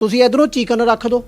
ਤੁਸੀਂ ਇਧਰੋਂ ਚਿਕਨ ਰੱਖ ਦਿਓ,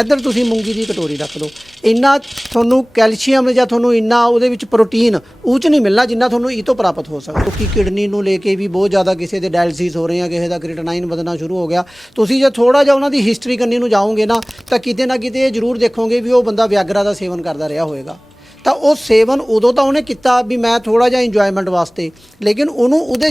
ਇੱਧਰ ਤੁਸੀਂ ਮੂੰਗੀ ਦੀ ਕਟੋਰੀ ਰੱਖ ਦਿਓ। ਇੰਨਾ ਤੁਹਾਨੂੰ ਕੈਲਸ਼ੀਅਮ ਜਾਂ ਤੁਹਾਨੂੰ ਇੰਨਾ ਉਹਦੇ ਵਿੱਚ ਪ੍ਰੋਟੀਨ ਉਹ 'ਚ ਨਹੀਂ ਮਿਲਣਾ ਜਿੰਨਾ ਤੁਹਾਨੂੰ ਇਹ ਤੋਂ ਪ੍ਰਾਪਤ ਹੋ ਸਕਦਾ। ਕਿ ਕਿਡਨੀ ਨੂੰ ਲੈ ਕੇ ਵੀ ਬਹੁਤ ਜ਼ਿਆਦਾ ਕਿਸੇ ਦੇ ਡਾਇਲਿਸਿਸ ਹੋ ਰਹੇ ਆ, ਕਿਸੇ ਦਾ ਕ੍ਰੀਟਨਾਈਨ ਵਧਣਾ ਸ਼ੁਰੂ ਹੋ ਗਿਆ। ਤੁਸੀਂ ਜੇ ਥੋੜਾ ਜਿਹਾ ਉਹਨਾਂ ਦੀ ਹਿਸਟਰੀ ਕੰਨੀ ਨੂੰ ਜਾਓਗੇ ਨਾ, ਤਾਂ ਕਿਤੇ ਨਾ ਕਿਤੇ ਇਹ ਜ਼ਰੂਰ ਦੇਖੋਗੇ ਵੀ ਉਹ ਬੰਦਾ ਵਿਆਗਰਾ ਦਾ ਸੇਵਨ ਕਰਦਾ ਰਿਹਾ ਹੋਵੇਗਾ ਤਾਂ ਉਹ ਸੇਵਨ ਉਦੋਂ ਤਾਂ ਉਹਨੇ ਕੀਤਾ ਵੀ ਮੈਂ ਥੋੜਾ ਜਿਹਾ ਇੰਜੋਇਮੈਂਟ ਵਾਸਤੇ, ਲੇਕਿਨ ਉਹਨੂੰ ਉਹਦੇ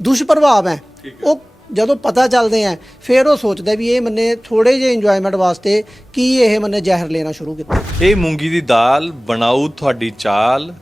ਦੁਸ਼ਪ੍ਰਭਾਵ ਹੈ। ਉਹ ਜਦੋਂ ਪਤਾ ਚੱਲਦੇ ਆ, ਫਿਰ ਉਹ ਸੋਚਦਾ ਵੀ ਇਹ ਮੰਨੇ ਥੋੜੇ ਜਿਹੇ ਇੰਜੋਇਮੈਂਟ ਵਾਸਤੇ ਕੀ ਇਹ ਮੰਨੇ ਜ਼ਹਿਰ ਲੈਣਾ ਸ਼ੁਰੂ ਕੀਤਾ। ਇਹ ਮੂੰਗੀ ਦੀ ਦਾਲ ਬਣਾਉ ਤੁਹਾਡੀ ਚਾਲ,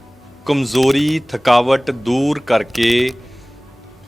ਕਮਜ਼ੋਰੀ, ਥਕਾਵਟ ਦੂਰ ਕਰਕੇ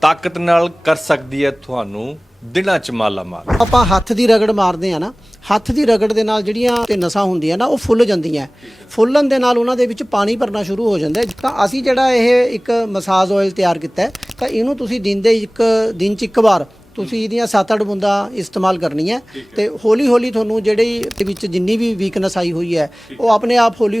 ਤਾਕਤ ਨਾਲ ਕਰ ਸਕਦੀ ਹੈ ਤੁਹਾਨੂੰ। ਦਿਨਾਂ ਚ ਮਾਲਾ ਮਾਲ ਆਪਾਂ ਹੱਥ ਦੀ ਰਗੜ ਮਾਰਦੇ ਆ ਨਾ ਹੱਥ ਦੀ ਰਗੜ ਦੇ ਨਾਲ ਜਿਹੜੀਆਂ ਤੇ ਨਸਾਂ ਹੁੰਦੀਆਂ ਨਾ ਉਹ ਫੁੱਲ ਜਾਂਦੀਆਂ। ਫੁੱਲਣ ਦੇ ਨਾਲ ਉਹਨਾਂ ਦੇ ਵਿੱਚ ਪਾਣੀ ਭਰਨਾ ਸ਼ੁਰੂ ਹੋ ਜਾਂਦਾ ਹੈ। ਤਾਂ ਅਸੀਂ ਜਿਹੜਾ ਇਹ ਇੱਕ ਮਸਾਜ ਆਇਲ ਤਿਆਰ ਕੀਤਾ ਹੈ, ਤਾਂ ਇਹਨੂੰ ਤੁਸੀਂ ਦਿਨ ਦੇ ਇੱਕ ਦਿਨ ਚ ਇੱਕ ਵਾਰ ਤੁਸੀਂ ਇਹਦੀਆਂ 7-8 ਬੂੰਦਾਂ ਇਸਤੇਮਾਲ ਕਰਨੀਆਂ ਤੇ ਹੌਲੀ ਹੌਲੀ ਤੁਹਾਨੂੰ ਜਿਹੜੀ ਦੇ ਵਿੱਚ ਜਿੰਨੀ ਵੀ ਵੀਕਨੈਸ ਆਈ ਹੋਈ ਹੈ ਉਹ ਆਪਣੇ ਆਪ ਹੌਲੀ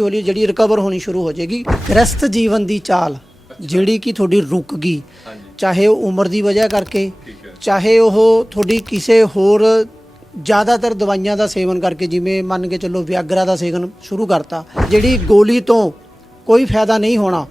ਹੌਲੀ ਜਿਹੜੀ ਰਿਕਵਰ ਹੋਣੀ ਸ਼ੁਰੂ ਹੋ ਜਾਏਗੀ। ਗ੍ਰਸਤ ਜੀਵਨ ਦੀ ਚਾਲ। ਜਿਹੜੀ ਕਿ ਤੁਹਾਡੀ ਰੁਕ ਗਈ ਚਾਹੇ ਉਹ ਉਮਰ ਦੀ ਵਜ੍ਹਾ ਕਰਕੇ ਚਾਹੇ ਉਹ ਤੁਹਾਡੀ ਕਿਸੇ ਹੋਰ ਜ਼ਿਆਦਾਤਰ ਦਵਾਈਆਂ ਦਾ ਸੇਵਨ ਕਰਕੇ ਜਿਵੇਂ ਮੰਨ ਕੇ ਚੱਲੋ ਵਿਆਗਰਾ ਦਾ ਸੇਵਨ ਸ਼ੁਰੂ ਕਰਤਾ ਜਿਹੜੀ ਗੋਲੀ ਤੋਂ ਕੋਈ ਫਾਇਦਾ ਨਹੀਂ ਹੋਣਾ।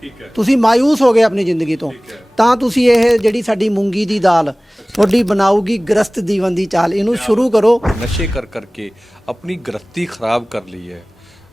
ਠੀਕ ਹੈ। ਤੁਸੀਂ ਮਾਇੂਸ ਹੋ ਗਏ ਆਪਣੀ ਜ਼ਿੰਦਗੀ ਤੋਂ। ਤਾਂ ਤੁਸੀਂ ਇਹ ਜਿਹੜੀ ਸਾਡੀ ਮੂੰਗੀ ਦੀ ਦਾਲ ਤੁਹਾਡੀ ਬਣਾਉਗੀ ਗ੍ਰਸਤ ਜੀਵਨ ਦੀ ਚਾਲ ਇਹਨੂੰ ਸ਼ੁਰੂ ਕਰੋ। ਨਸ਼ੇ ਕਰ ਕਰਕੇ ਆਪਣੀ ਗ੍ਰਸਤੀ ਖਰਾਬ ਕਰ ਲਈ ਹੈ।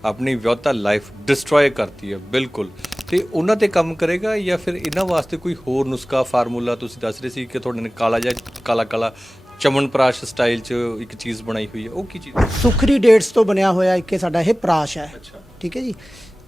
ਆਪਣੀ ਵਿਆਹਤਾ ਲਾਈਫ ਡਿਸਟਰੋਏ ਕਰਤੀ ਹੈ ਬਿਲਕੁਲ। ਤੇ ਉਹਨਾਂ ਤੇ ਕੰਮ ਕਰੇਗਾ ਜਾਂ ਫਿਰ ਇਹਨਾਂ ਵਾਸਤੇ ਕੋਈ ਹੋਰ ਨੁਸਖਾ ਫਾਰਮੂਲਾ ਤੁਸੀਂ ਦੱਸ ਰਹੇ ਸੀ ਕਿ ਤੁਹਾਡੇ ਨੇ ਕਾਲਾ ਜਿਹਾ ਕਾਲਾ ਕਾਲਾ ਚਮਨਪ੍ਰਾਸ਼ ਸਟਾਈਲ ਚ ਇੱਕ ਚੀਜ਼ ਬਣਾਈ ਹੋਈ ਹੈ ਉਹ ਕੀ ਚੀਜ਼? ਸੁਖਰੀ ਡੇਟਸ ਤੋਂ ਬਣਿਆ ਹੋਇਆ ਇੱਕ ਸਾਡਾ ਇਹ ਪ੍ਰਾਸ਼ ਹੈ। ਠੀਕ ਹੈ ਜੀ।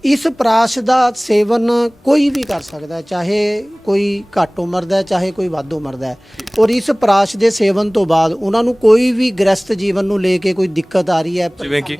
ਇਸ ਪ੍ਰਾਸ਼ ਦਾ ਸੇਵਨ ਕੋਈ ਵੀ ਕਰ ਸਕਦਾ ਚਾਹੇ ਕੋਈ ਘੱਟ ਉਮਰ ਦਾ ਚਾਹੇ ਕੋਈ ਵੱਧ ਉਮਰ ਦਾ ਔਰ ਇਸ ਪ੍ਰਾਸ਼ ਦੇ ਸੇਵਨ ਤੋਂ ਬਾਅਦ ਉਹਨਾਂ ਨੂੰ ਕੋਈ ਵੀ ਗ੍ਰਸਤ ਜੀਵਨ ਨੂੰ ਲੈ ਕੇ ਕੋਈ ਦਿੱਕਤ ਆ ਰਹੀ ਹੈ ਜਿਵੇਂ ਕਿ?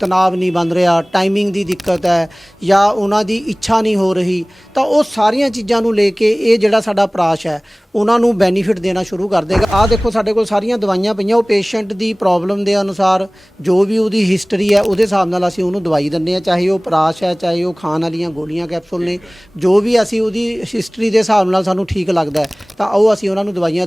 ਤਣਾਅ ਨਹੀਂ ਬਣ ਰਿਹਾ ਟਾਈਮਿੰਗ ਦੀ ਦਿੱਕਤ ਹੈ ਜਾਂ ਉਹਨਾਂ ਦੀ ਇੱਛਾ ਨਹੀਂ ਹੋ ਰਹੀ, ਤਾਂ ਉਹ ਸਾਰੀਆਂ ਚੀਜ਼ਾਂ ਨੂੰ ਲੈ ਕੇ ਇਹ ਜਿਹੜਾ ਸਾਡਾ ਪ੍ਰਾਸ਼ ਹੈ ਉਹਨਾਂ ਨੂੰ ਬੈਨੀਫਿਟ ਦੇਣਾ ਸ਼ੁਰੂ ਕਰ ਦੇਗਾ। ਆਹ ਦੇਖੋ, ਸਾਡੇ ਕੋਲ ਸਾਰੀਆਂ ਦਵਾਈਆਂ ਪਈਆਂ। ਉਹ ਪੇਸ਼ੈਂਟ ਦੀ ਪ੍ਰੋਬਲਮ ਦੇ ਅਨੁਸਾਰ ਜੋ ਵੀ ਉਹਦੀ ਹਿਸਟਰੀ ਹੈ, ਉਹਦੇ ਹਿਸਾਬ ਨਾਲ ਅਸੀਂ ਉਹਨੂੰ ਦਵਾਈ ਦਿੰਦੇ ਆ ਚਾਹੇ ਉਹ ਪਰਾਸ਼ ਹੈ, ਚਾਹੇ ਉਹ ਖਾਣ ਵਾਲੀਆਂ ਗੋਲੀਆਂ ਕੈਪਸੂਲ ਨੇ, ਜੋ ਵੀ ਅਸੀਂ ਉਹਦੀ ਹਿਸਟਰੀ ਦੇ ਹਿਸਾਬ ਨਾਲ ਸਾਨੂੰ ਠੀਕ ਲੱਗਦਾ ਤਾਂ ਉਹ ਅਸੀਂ ਉਹਨਾਂ ਨੂੰ ਦਵਾਈਆਂ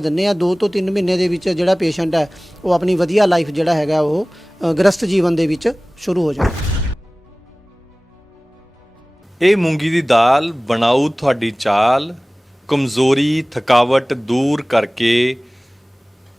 ਦਿੰਦੇ ਆ 2 ਤੋਂ 3 ਮਹੀਨੇ ਦੇ ਵਿੱਚ ਜਿਹੜਾ ਪੇਸ਼ੈਂਟ ਹੈ, ਉਹ ਆਪਣੀ ਵਧੀਆ ਲਾਈਫ ਜਿਹੜਾ ਹੈਗਾ, ਉਹ ਗ੍ਰਸਤ ਜੀਵਨ ਦੇ ਵਿੱਚ ਸ਼ੁਰੂ ਹੋ ਜਾਂਦਾ ਇਹ ਮੂੰਗੀ ਦੀ ਦਾਲ ਬਣਾਉ ਤੁਹਾਡੀ ਚਾਲ। ਕਮਜ਼ੋਰੀ, ਥਕਾਵਟ ਦੂਰ ਕਰਕੇ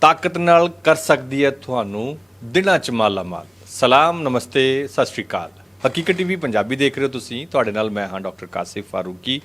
ਤਾਕਤ ਨਾਲ ਕਰ ਸਕਦੀ ਹੈ ਤੁਹਾਨੂੰ ਦਿਨਾਂ ਚ ਮਾਲਾ ਮਾਲ। ਸਲਾਮ, ਨਮਸਤੇ, ਸਤਿ ਸ਼੍ਰੀ ਅਕਾਲ। ਹਕੀਕਤ ਟੀਵੀ ਪੰਜਾਬੀ ਦੇਖ ਰਹੇ ਹੋ ਤੁਸੀਂ। ਤੁਹਾਡੇ ਨਾਲ ਮੈਂ ਹਾਂ ਡਾਕਟਰ ਕਾਸਿਫ ਫਾਰੂਕੀ।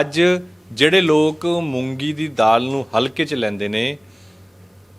ਅੱਜ ਜਿਹੜੇ ਲੋਕ ਮੂੰਗੀ ਦੀ ਦਾਲ ਨੂੰ ਹਲਕੇ ਚ ਲੈਂਦੇ ਨੇ,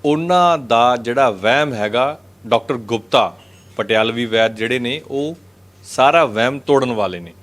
ਉਹਨਾਂ ਦਾ ਜਿਹੜਾ ਵਹਿਮ ਹੈਗਾ, ਡਾਕਟਰ ਗੁਪਤਾ ਪਟਿਆਲਵੀ ਵੈਦ ਜਿਹੜੇ ਨੇ, ਉਹ ਸਾਰਾ ਵਹਿਮ ਤੋੜਨ ਵਾਲੇ ਨੇ।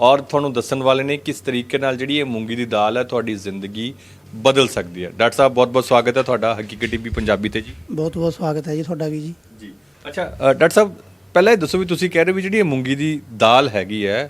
ਔਰ ਤੁਹਾਨੂੰ ਦੱਸਣ ਵਾਲੇ ਨੇ ਕਿਸ ਤਰੀਕੇ ਨਾਲ ਜਿਹੜੀ ਇਹ ਮੂੰਗੀ ਦੀ ਦਾਲ ਹੈ ਤੁਹਾਡੀ ਜ਼ਿੰਦਗੀ ਬਦਲ ਸਕਦੀ ਹੈ। ਡਾਕਟਰ ਸਾਹਿਬ ਬਹੁਤ-ਬਹੁਤ ਸਵਾਗਤ ਹੈ ਤੁਹਾਡਾ ਹਕੀਕਤ ਟੀਵੀ ਪੰਜਾਬੀ ਤੇ ਜੀ। ਬਹੁਤ ਬਹੁਤ ਸਵਾਗਤ ਹੈ ਜੀ ਤੁਹਾਡਾ ਵੀ ਜੀ। ਜੀ। ਅੱਛਾ ਡਾਕਟਰ ਸਾਹਿਬ ਪਹਿਲਾਂ ਇਹ ਦੱਸੋ ਵੀ ਤੁਸੀਂ ਕਹਿ ਰਹੇ ਵੀ ਜਿਹੜੀ ਇਹ ਮੂੰਗੀ ਦੀ ਦਾਲ ਹੈਗੀ ਹੈ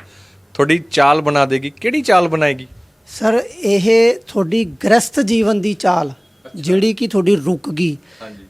ਤੁਹਾਡੀ ਚਾਲ ਬਣਾ ਦੇਗੀ। ਕਿਹੜੀ ਚਾਲ ਬਣਾਏਗੀ? ਸਰ ਇਹ ਤੁਹਾਡੀ ਗ੍ਰਸਤ ਜੀਵਨ ਦੀ ਚਾਲ ਜਿਹੜੀ ਕਿ ਤੁਹਾਡੀ ਰੁਕ ਗਈ।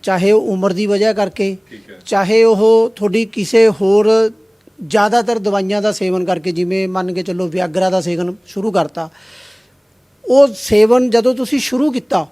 ਚਾਹੇ ਉਹ ਉਮਰ ਦੀ ਵਜ੍ਹਾ ਕਰਕੇ। ਚਾਹੇ ਉਹ ਤੁਹਾਡੀ ਕਿਸੇ ਹੋਰ ਜ਼ਿਆਦਾਤਰ ਦਵਾਈਆਂ ਦਾ ਸੇਵਨ ਕਰਕੇ ਜਿਵੇਂ ਮੰਨ ਕੇ ਚੱਲੋ ਵਿਆਗਰਾ ਦਾ ਸੇਵਨ ਸ਼ੁਰੂ ਕਰਤਾ, ਉਹ ਸੇਵਨ ਜਦੋਂ ਤੁਸੀਂ ਸ਼ੁਰੂ ਕੀਤਾ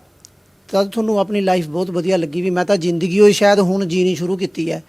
ਤਦ ਤੁਹਾਨੂੰ ਆਪਣੀ ਲਾਈਫ ਬਹੁਤ ਵਧੀਆ ਲੱਗੀ ਵੀ ਮੈਂ ਤਾਂ ਜ਼ਿੰਦਗੀ ਹੋਈ ਸ਼ਾਇਦ ਹੁਣ ਜੀਣੀ ਸ਼ੁਰੂ ਕੀਤੀ ਹੈ।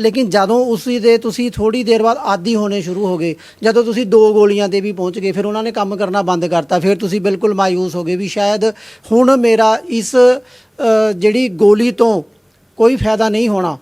ਲੇਕਿਨ ਜਦੋਂ ਉਸੇ ਦੇ ਤੁਸੀਂ ਥੋੜੀ ਦੇਰ ਬਾਅਦ ਆਦੀ ਹੋਣੇ ਸ਼ੁਰੂ ਹੋ ਗਏ, ਜਦੋਂ ਤੁਸੀਂ ਦੋ ਗੋਲੀਆਂ ਤੇ ਵੀ ਪਹੁੰਚ ਗਏ, ਫਿਰ ਉਹਨਾਂ ਨੇ ਕੰਮ ਕਰਨਾ ਬੰਦ ਕਰਤਾ, ਫਿਰ ਤੁਸੀਂ ਬਿਲਕੁਲ ਮਾਇੂਸ ਹੋ ਗਏ ਵੀ ਸ਼ਾਇਦ ਹੁਣ ਮੇਰਾ ਇਸ ਜਿਹੜੀ ਗੋਲੀ ਤੋਂ ਕੋਈ ਫਾਇਦਾ ਨਹੀਂ ਹੋਣਾ।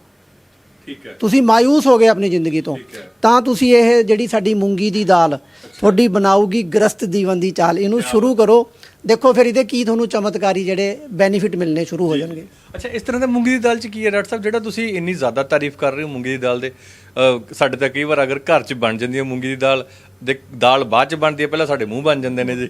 ਠੀਕ ਹੈ। ਤੁਸੀਂ ਮਾਇੂਸ ਹੋ ਗਏ ਆਪਣੀ ਜ਼ਿੰਦਗੀ ਤੋਂ। ਠੀਕ ਹੈ। ਤਾਂ ਤੁਸੀਂ ਇਹ ਜਿਹੜੀ ਸਾਡੀ ਮੂੰਗੀ ਦੀ ਦਾਲ ਤੁਹਾਡੀ ਬਣਾਉਗੀ ਗ੍ਰਸਤ ਜੀਵਨ ਦੀ ਚਾਲ ਇਹਨੂੰ ਸ਼ੁਰੂ ਕਰੋ। ਦੇਖੋ ਫਿਰ ਇਹਦੇ ਕੀ ਤੁਹਾਨੂੰ ਚਮਤਕਾਰੀ ਜਿਹੜੇ ਬੈਨੀਫਿਟ ਮਿਲਣੇ ਸ਼ੁਰੂ ਹੋ ਜਾਣਗੇ। ਅੱਛਾ ਇਸ ਤਰ੍ਹਾਂ ਦਾ ਮੂੰਗੀ ਦੀ ਦਾਲ ਚ ਕੀ ਹੈ ਡਾਕਟਰ ਸਾਹਿਬ? ਜਿਹੜਾ ਤੁਸੀਂ ਇੰਨੀ ਜ਼ਿਆਦਾ ਤਾਰੀਫ ਕਰ ਰਹੇ ਹੋ ਮੂੰਗੀ ਦੀ ਦਾਲ ਦੇ ਅਹ, ਸਾਡੇ ਤਾਂ ਕਈ ਵਾਰ ਅਗਰ ਘਰ ਚ ਬਣ ਜਾਂਦੀ ਹੈ ਮੂੰਗੀ ਦੀ ਦਾਲ ਦੇ ਦਾਲ ਬਾਅਦ ਚ ਬਣਦੀ ਹੈ ਪਹਿਲਾਂ ਸਾਡੇ ਮੂੰਹ ਬਣ ਜਾਂਦੇ ਨੇ ਜੀ।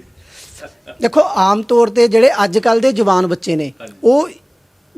ਦੇਖੋ ਆਮ ਤੌਰ ਤੇ ਜਿਹੜੇ ਅੱਜ ਕੱਲ ਦੇ ਜਵਾਨ ਬੱਚੇ ਨੇ ਉਹ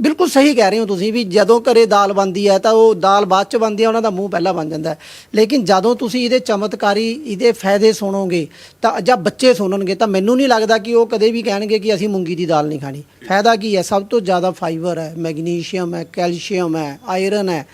ਬਿਲਕੁਲ ਸਹੀ ਕਹਿ ਰਹੇ ਹੋ ਤੁਸੀਂ ਵੀ ਜਦੋਂ ਘਰੇ ਦਾਲ ਬਣਦੀ ਹੈ ਤਾਂ ਉਹ ਦਾਲ ਬਾਅਦ ਚ ਬਣਦੀ ਹੈ ਉਹਨਾਂ ਦਾ ਮੂੰਹ ਪਹਿਲਾਂ ਬਣ ਜਾਂਦਾ ਹੈ। ਲੇਕਿਨ ਜਦੋਂ ਤੁਸੀਂ ਇਹਦੇ ਚਮਤਕਾਰੀ ਇਹਦੇ ਫਾਇਦੇ ਸੁਣੋਗੇ ਤਾਂ ਜਾਂ ਬੱਚੇ ਸੁਣਨਗੇ ਤਾਂ ਮੈਨੂੰ ਨਹੀਂ ਲੱਗਦਾ ਕਿ ਉਹ ਕਦੇ ਵੀ ਕਹਿਣਗੇ ਕਿ ਅਸੀਂ ਮੂੰਗੀ ਦੀ ਦਾਲ ਨਹੀਂ ਖਾਣੀ। ਫਾਇਦਾ ਕੀ ਹੈ? ਸਭ ਤੋਂ ਜ਼ਿਆਦਾ ਫਾਈਬਰ ਹੈ ਮੈਗਨੀਸ਼ੀਅਮ ਹੈ ਕੈਲਸ਼ੀਅਮ ਹੈ ਆਇਰਨ ਹੈ।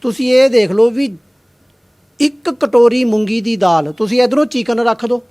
ਤੁਸੀਂ ਇਹ ਦੇਖ ਲਓ ਵੀ ਇੱਕ ਕਟੋਰੀ ਮੂੰਗੀ ਦੀ ਦਾਲ ਤੁਸੀਂ ਇਧਰੋਂ ਚਿਕਨ ਰੱਖ ਦਿਓ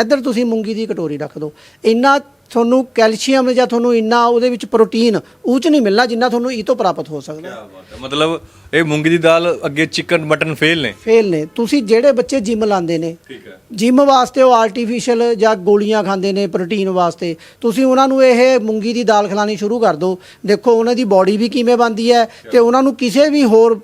ਇੱਧਰ ਤੁਸੀਂ ਮੂੰਗੀ ਦੀ ਕਟੋਰੀ ਰੱਖ ਦਿਓ ਇੰਨਾ ਤੁਹਾਨੂੰ ਕੈਲਸ਼ੀਅਮ ਜਾਂ ਤੁਹਾਨੂੰ ਇੰਨਾ ਉਹਦੇ ਵਿੱਚ ਪ੍ਰੋਟੀਨ ਉਹ 'ਚ ਨਹੀਂ ਮਿਲਣਾ ਜਿੰਨਾ ਤੁਹਾਨੂੰ ਇਹ ਤੋਂ ਪ੍ਰਾਪਤ ਹੋ ਸਕਦਾ। ਹੈ। ਮਤਲਬ ਇਹ ਮੂੰਗੀ ਦੀ ਦਾਲ ਅੱਗੇ ਚਿਕਨ ਮਟਨ ਫੇਲ ਨੇ? ਫੇਲ ਨੇ। ਤੁਸੀਂ ਜਿਹੜੇ ਬੱਚੇ ਜਿਮ ਲਾਉਂਦੇ ਨੇ ਠੀਕ ਹੈ। ਜਿਮ ਵਾਸਤੇ ਉਹ ਆਰਟੀਫੀਸ਼ੀਅਲ ਜਾਂ ਗੋਲੀਆਂ ਖਾਂਦੇ ਨੇ ਪ੍ਰੋਟੀਨ ਵਾਸਤੇ ਤੁਸੀਂ ਉਹਨਾਂ ਨੂੰ ਇਹ ਮੂੰਗੀ ਦੀ ਦਾਲ ਖਿਲਾਣੀ ਸ਼ੁਰੂ ਕਰ ਦਿਓ ਦੇਖੋ ਉਹਨਾਂ ਦੀ ਬਾਡੀ ਵੀ ਕਿਵੇਂ ਬਣਦੀ ਹੈ ਤੇ ਉਹਨਾਂ ਨੂੰ ਕਿਸੇ ਵੀ ਹੋਰ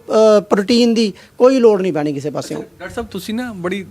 ਪ੍ਰੋਟੀਨ ਦੀ ਕੋਈ ਲੋੜ ਨਹੀਂ ਪੈਣੀ ਕਿਸੇ ਪਾਸਿਓਂ। ਡਾਕਟਰ ਸਾਹਿਬ ਤੁਸੀਂ ਨਾ ਬੜੀ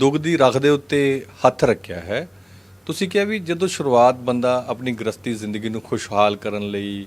ਦੁੱਖ ਦੀ ਰੱਖ ਦੇ ਉੱਤੇ ਹੱਥ ਰੱਖਿਆ ਹੈ। ਤੁਸੀਂ ਕਿਹਾ ਵੀ ਜਦੋਂ ਸ਼ੁਰੂਆਤ ਬੰਦਾ ਆਪਣੀ ਗ੍ਰਸਤੀ ਜ਼ਿੰਦਗੀ ਨੂੰ ਖੁਸ਼ਹਾਲ ਕਰਨ ਲਈ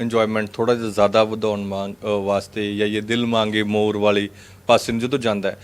ਇੰਜੋਇਮੈਂਟ ਥੋੜਾ ਜਿਹਾ ਜ਼ਿਆਦਾ ਵਧਾਉਣ ਮੰਗ ਵਾਸਤੇ ਜਾਂ ਇਹ ਦਿਲ ਮੰਗੇ ਮੋਰ ਵਾਲੀ ਪਾਸੇ ਨੂੰ ਜਦੋਂ ਜਾਂਦਾ ਹੈ,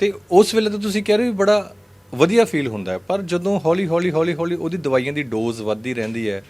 ਤੇ ਉਸ ਵੇਲੇ ਤਾਂ ਤੁਸੀਂ ਕਹਿ ਰਹੇ ਹੋ ਵੀ ਬੜਾ ਵਧੀਆ ਫੀਲ ਹੁੰਦਾ ਹੈ। ਪਰ ਜਦੋਂ ਹੌਲੀ ਹੌਲੀ ਹੌਲੀ ਹੌਲੀ ਉਹਦੀ ਦਵਾਈਆਂ ਦੀ ਡੋਜ਼ ਵੱਧਦੀ ਰਹਿੰਦੀ ਹੈ,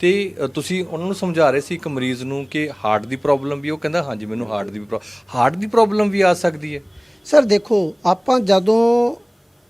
ਤੇ ਤੁਸੀਂ ਉਹਨਾਂ ਨੂੰ ਸਮਝਾ ਰਹੇ ਸੀ ਇੱਕ ਮਰੀਜ਼ ਨੂੰ ਕਿ ਹਾਰਟ ਦੀ ਪ੍ਰੋਬਲਮ ਵੀ, ਉਹ ਕਹਿੰਦਾ ਹਾਂਜੀ ਮੈਨੂੰ ਹਾਰਟ ਦੀ ਹਾਰਟ ਦੀ ਪ੍ਰੋਬਲਮ ਵੀ ਆ ਸਕਦੀ ਹੈ। ਸਰ ਦੇਖੋ, ਆਪਾਂ ਜਦੋਂ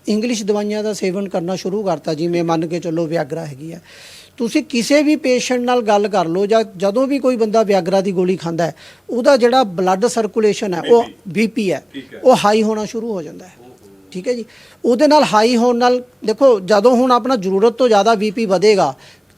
ਇੰਗਲਿਸ਼ ਦਵਾਈਆਂ ਦਾ ਸੇਵਨ ਕਰਨਾ ਸ਼ੁਰੂ ਕਰਤਾ ਜਿਵੇਂ ਮੰਨ ਕੇ ਚੱਲੋ ਵਿਆਗਰਾ ਹੈਗੀ ਹੈ ਤੁਸੀਂ ਕਿਸੇ ਵੀ ਪੇਸ਼ੈਂਟ ਨਾਲ ਗੱਲ ਕਰ ਲਓ ਜਾਂ ਜਦੋਂ ਵੀ ਕੋਈ ਬੰਦਾ ਵਿਆਗਰਾ ਦੀ ਗੋਲੀ ਖਾਂਦਾ ਹੈ ਉਹਦਾ ਜਿਹੜਾ ਬਲੱਡ ਸਰਕੂਲੇਸ਼ਨ ਹੈ ਉਹ ਬੀਪੀ ਹੈ ਉਹ ਹਾਈ ਹੋਣਾ ਸ਼ੁਰੂ ਹੋ ਜਾਂਦਾ ਹੈ। ਠੀਕ ਹੈ ਜੀ? ਉਹਦੇ ਨਾਲ ਹਾਈ ਹੋਣ ਨਾਲ ਦੇਖੋ ਜਦੋਂ ਹੁਣ ਆਪਣਾ ਜ਼ਰੂਰਤ ਤੋਂ ਜ਼ਿਆਦਾ ਬੀਪੀ ਵਧੇਗਾ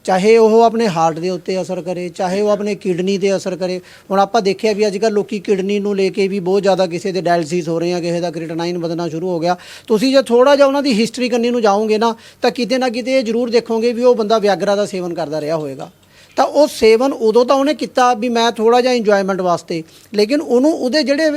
ਚਾਹੇ ਉਹ ਆਪਣੇ ਹਾਰਟ ਦੇ ਉੱਤੇ ਅਸਰ ਕਰੇ, ਚਾਹੇ ਉਹ ਆਪਣੇ ਕਿਡਨੀ ਤੇ ਅਸਰ ਕਰੇ। ਹੁਣ ਆਪਾਂ ਦੇਖਿਆ ਵੀ ਅੱਜ ਕੱਲ੍ਹ ਲੋਕੀ ਕਿਡਨੀ ਨੂੰ ਲੈ ਕੇ ਵੀ ਬਹੁਤ ਜ਼ਿਆਦਾ ਕਿਸੇ ਦੇ ਡਾਇਲਿਸਿਸ ਹੋ ਰਹੇ ਆ, ਕਿਸੇ ਦਾ ਕ੍ਰੀਟਨਾਈਨ ਵਧਣਾ ਸ਼ੁਰੂ ਹੋ ਗਿਆ। ਤੁਸੀਂ ਜੇ ਥੋੜਾ ਜਿਹਾ ਉਹਨਾਂ ਦੀ ਹਿਸਟਰੀ ਕੰਨੀ ਨੂੰ ਜਾਓਗੇ ਨਾ, ਤਾਂ ਕਿਤੇ ਨਾ ਕਿਤੇ ਇਹ ਜ਼ਰੂਰ ਦੇਖੋਗੇ ਵੀ ਉਹ ਬੰਦਾ ਵਿਆਗਰਾ ਦਾ ਸੇਵਨ ਕਰਦਾ ਰਿਹਾ ਹੋਵੇਗਾ। ਤਾਂ ਉਹ ਸੇਵਨ ਉਦੋਂ ਤਾਂ ਉਹਨੇ ਕੀਤਾ ਵੀ ਮੈਂ ਥੋੜਾ ਜਿਹਾ ਇੰਜੋਇਮੈਂਟ ਵਾਸਤੇ, ਲੇਕਿਨ ਉਹਨੂੰ ਉਹਦੇ ਜਿਹੜੇ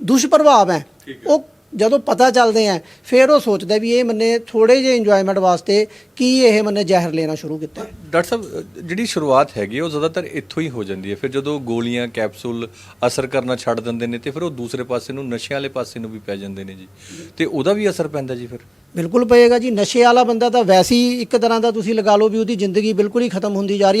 ਦੁਸ਼ਪ੍ਰਭਾਵ ਹੈ, ਉਹ ਜਦੋਂ ਪਤਾ ਚੱਲਦੇ ਆ, ਫਿਰ ਉਹ ਸੋਚਦਾ ਵੀ ਇਹ ਮੰਨੇ ਥੋੜੇ ਜਿਹੇ ਇੰਜੋਇਮੈਂਟ ਵਾਸਤੇ ਕੀ ਇਹ ਮੰਨੇ ਜ਼ਹਿਰ ਲੈਣਾ ਸ਼ੁਰੂ ਕੀਤਾ। ਡਾਕਟਰ ਸਾਹਿਬ, ਜਿਹੜੀ ਸ਼ੁਰੂਆਤ ਹੈਗੀ ਉਹ ਜ਼ਿਆਦਾਤਰ ਇੱਥੋਂ ਹੀ ਹੋ ਜਾਂਦੀ ਹੈ ਫਿਰ ਜਦੋਂ ਗੋਲੀਆਂ, ਕੈਪਸੂਲ ਅਸਰ ਕਰਨਾ ਛੱਡ ਦਿੰਦੇ ਨੇ ਤੇ ਫਿਰ ਉਹ ਦੂਸਰੇ ਪਾਸੇ ਨੂੰ, ਨਸ਼ਿਆਂ ਵਾਲੇ ਪਾਸੇ ਨੂੰ ਵੀ ਪੈ ਜਾਂਦੇ ਨੇ ਜੀ। ਤੇ ਉਹਦਾ ਵੀ ਅਸਰ ਪੈਂਦਾ ਜੀ ਫਿਰ? ਬਿਲਕੁਲ ਪਏਗਾ ਜੀ। ਨਸ਼ੇ ਵਾਲਾ ਬੰਦਾ ਤਾਂ ਵੈਸੇ ਹੀ ਇੱਕ ਤਰ੍ਹਾਂ ਦਾ ਤੁਸੀਂ ਲਗਾ ਲਓ ਵੀ ਉਹਦੀ ਜ਼ਿੰਦਗੀ ਬਿਲਕੁਲ ਹੀ ਖਤਮ ਹੁੰਦੀ ਜਾ ਰਹੀ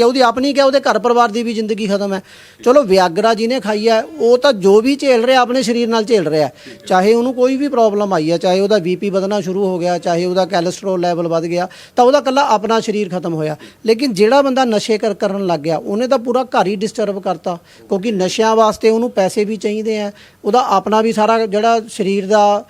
ਹੈ ਉਹਦੀ ਆਪਣੀ ਕਿਹਾ, ਉਹਦੇ ਘਰ ਪਰਿਵਾਰ ਦੀ ਵੀ ਜ਼ਿੰਦਗੀ ਖਤਮ ਹੈ। ਚਲੋ, ਵਿਆਗਰਾ ਜਿਹਨੇ ਖਾਈ ਹੈ ਉਹ ਤਾਂ ਜੋ ਵੀ ਝੇਲ ਰਿਹਾ, ਆਪਣੇ ਸਰੀਰ ਨਾਲ ਝੇਲ ਰਿਹਾ ਚਾਹੇ ਉਹਨੂੰ ਕੋਈ ਵੀ ਪ੍ਰੋਬਲਮ ਆਈ ਹੈ ਚਾਹੇ ਉਹਦਾ ਬੀਪੀ ਵਧਣਾ ਸ਼ੁਰੂ ਹੋ ਗਿਆ, ਚਾਹੇ ਉਹਦਾ ਕੋਲੇਸਟ੍ਰੋਲ ਲੈਵਲ ਵੱਧ ਗਿਆ, ਤਾਂ ਉਹਦਾ ਕੱਲਾ ਆਪਣਾ ਸਰੀਰ ਖਤਮ ਹੋਇਆ। ਲੇਕਿਨ ਜਿਹੜਾ ਬੰਦਾ ਨਸ਼ੇ ਕਰ, ਕਰਨ ਲੱਗ ਗਿਆ, ਉਹਨੇ ਤਾਂ ਪੂਰਾ ਘਰ ਹੀ ਡਿਸਟਰਬ ਕਰਤਾ। ਕਿਉਂਕਿ ਨਸ਼ਿਆਂ ਵਾਸਤੇ ਉਹਨੂੰ ਪੈਸੇ ਵੀ ਚਾਹੀਦੇ ਆ। ਉਹਦਾ ਆਪਣਾ ਵੀ ਸਾਰਾ ਜਿਹੜਾ ਸਰੀਰ ਦਾ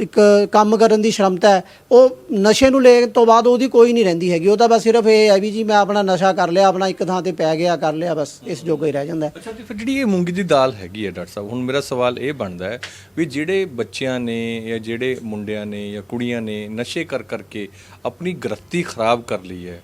ਇੱਕ ਕੰਮ ਕਰਨ ਦੀ ਸ਼ਰਮਤਾ ਹੈ। ਉਹ ਨਸ਼ੇ ਨੂੰ ਲੈਣ ਤੋਂ ਬਾਅਦ ਉਹਦੀ ਕੋਈ ਨਹੀਂ ਰਹਿੰਦੀ ਹੈਗੀ। ਉਹ ਤਾਂ ਬਸ ਸਿਰਫ ਇਹ ਹੈ ਵੀ ਜੀ ਮੈਂ ਆਪਣਾ ਨਸ਼ਾ ਕਰ ਲਿਆ, ਆਪਣਾ ਇੱਕ ਥਾਂ ਤੇ ਪੈ ਗਿਆ, ਕਰ ਲਿਆ, ਬਸ ਇਸ ਜੋਗਾ ਹੀ ਰਹਿ ਜਾਂਦਾ ਅੱਛਾ, ਤੇ ਫਿਰ ਜਿਹੜੀ ਇਹ ਮੂੰਗੀ ਦੀ ਦਾਲ ਹੈਗੀ ਹੈ ਡਾਕਟਰ ਸਾਹਿਬ, ਹੁਣ ਮੇਰਾ ਸਵਾਲ ਇਹ ਬਣਦਾ ਹੈ ਵੀ ਜਿਹੜੇ ਬੱਚਿਆਂ ਨੇ ਜਾਂ ਜਿਹੜੇ ਮੁੰਡਿਆਂ ਨੇ ਜਾਂ ਕੁੜੀਆਂ ਨੇ ਨਸ਼ੇ ਕਰ ਕਰਕੇ ਆਪਣੀ ਗ੍ਰਸਤੀ ਖਰਾਬ ਕਰ ਲਈ ਹੈ,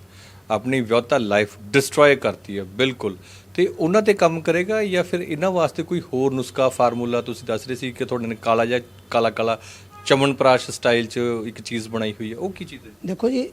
ਆਪਣੀ ਵਿਆਹਤਾ ਲਾਈਫ ਡਿਸਟਰੋਏ ਕਰਤੀ ਹੈ, ਬਿਲਕੁਲ। ਤੇ ਉਹਨਾਂ ਤੇ ਕੰਮ ਕਰੇਗਾ ਜਾਂ ਫਿਰ ਇਹਨਾਂ ਵਾਸਤੇ ਕੋਈ ਹੋਰ ਨੁਸਖਾ ਫਾਰਮੂਲਾ ਤੁਸੀਂ ਦੱਸ ਰਹੇ ਸੀ ਕਿ ਤੁਹਾਡੇ ਨੇ ਕਾਲਾ ਜਾਂ ਕਾਲਾ ਕਾਲਾ ਚਮਨਪ੍ਰਾਸ਼ ਸਟਾਈਲ 'ਚ ਇੱਕ ਚੀਜ਼ ਬਣਾਈ ਹੋਈ ਹੈ ਉਹ ਕੀ ਚੀਜ਼ ਹੈ? ਦੇਖੋ ਜੀ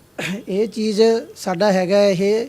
ਇਹ ਚੀਜ਼ ਸਾਡਾ ਹੈਗਾ ਇਹ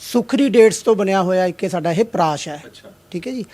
ਸੁਖਰੀ ਡੇਟਸ ਤੋਂ ਬਣਿਆ ਹੋਇਆ ਇੱਕ ਸਾਡਾ ਇਹ ਪ੍ਰਾਸ਼ ਹੈ। ਠੀਕ ਹੈ ਜੀ?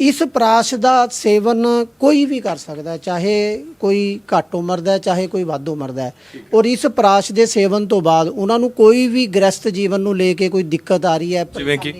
ਇਸ ਪ੍ਰਾਸ਼ ਦਾ ਸੇਵਨ ਕੋਈ ਵੀ ਕਰ ਸਕਦਾ ਚਾਹੇ ਕੋਈ ਘੱਟ ਉਮਰ ਦਾ ਚਾਹੇ ਕੋਈ ਵੱਧ ਉਮਰ ਦਾ ਔਰ ਇਸ ਪ੍ਰਾਸ਼ ਦੇ ਸੇਵਨ ਤੋਂ ਬਾਅਦ ਉਹਨਾਂ ਨੂੰ ਕੋਈ ਵੀ ਗ੍ਰਸਤ ਜੀਵਨ ਨੂੰ ਲੈ ਕੇ ਕੋਈ ਦਿੱਕਤ ਆ ਰਹੀ ਹੈ ਜਿਵੇਂ ਕਿ?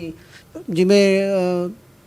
ਜਿਵੇਂ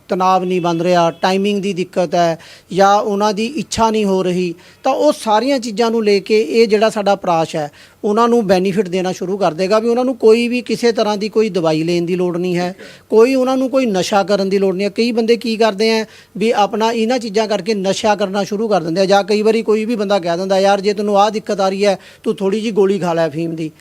ਤਣਾਅ ਨਹੀਂ ਬਣ ਰਿਹਾ ਟਾਈਮਿੰਗ ਦੀ ਦਿੱਕਤ ਹੈ ਜਾਂ ਉਹਨਾਂ ਦੀ ਇੱਛਾ ਨਹੀਂ ਹੋ ਰਹੀ, ਤਾਂ ਉਹ ਸਾਰੀਆਂ ਚੀਜ਼ਾਂ ਨੂੰ ਲੈ ਕੇ ਇਹ ਜਿਹੜਾ ਸਾਡਾ ਪ੍ਰਾਸ਼ ਹੈ, ਉਹਨਾਂ ਨੂੰ ਬੈਨੀਫਿਟ ਦੇਣਾ ਸ਼ੁਰੂ ਕਰ ਦੇਗਾ ਵੀ ਉਹਨਾਂ ਨੂੰ ਕੋਈ ਵੀ ਕਿਸੇ ਤਰ੍ਹਾਂ ਦੀ ਕੋਈ ਦਵਾਈ ਲੈਣ ਦੀ ਲੋੜ ਨਹੀਂ ਹੈ, ਕੋਈ ਉਹਨਾਂ ਨੂੰ ਕੋਈ ਨਸ਼ਾ ਕਰਨ ਦੀ ਲੋੜ ਨਹੀਂ ਹੈ। ਕਈ ਬੰਦੇ ਕੀ ਕਰਦੇ ਆ ਵੀ ਆਪਣਾ ਇਹਨਾਂ ਚੀਜ਼ਾਂ ਕਰਕੇ ਨਸ਼ਾ ਕਰਨਾ ਸ਼ੁਰੂ ਕਰ ਦਿੰਦੇ ਆ ਜਾਂ ਕਈ ਵਾਰੀ ਕੋਈ ਵੀ ਬੰਦਾ ਕਹਿ ਦਿੰਦਾ, ਯਾਰ ਜੇ ਤੈਨੂੰ ਆਹ ਦਿੱਕਤ ਆ ਰਹੀ ਹੈ, ਤੂੰ ਥੋੜੀ ਜੀ ਗੋਲੀ ਖਾ ਲੈ ਫੀਮ ਦੀ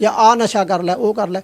ਜਾਂ ਆਹ ਨਸ਼ਾ ਕਰ ਲੈ, ਉਹ ਕਰ ਲੈ।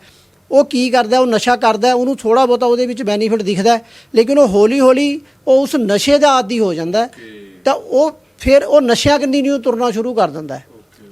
ਉਹ ਕੀ ਕਰਦਾ ਉਹ ਨਸ਼ਾ ਕਰਦਾ ਉਹਨੂੰ ਥੋੜਾ ਬਹੁਤਾ ਉਹਦੇ ਵਿੱਚ ਬੈਨੀਫਿਟ ਦਿਖਦਾ ਹੈ, ਲੇਕਿਨ ਉਹ ਹੌਲੀ ਹੌਲੀ ਉਹ ਉਸ ਨਸ਼ੇ ਦਾ ਆਦੀ ਹੋ ਜਾਂਦਾ ਹੈ, ਤਾਂ ਉਹ ਫਿਰ ਉਹ ਨਸ਼ਿਆਂ ਕੰਨੀ ਨੂੰ ਤੁਰਨਾ ਸ਼ੁਰੂ ਕਰ ਦਿੰਦਾ ਹੈ।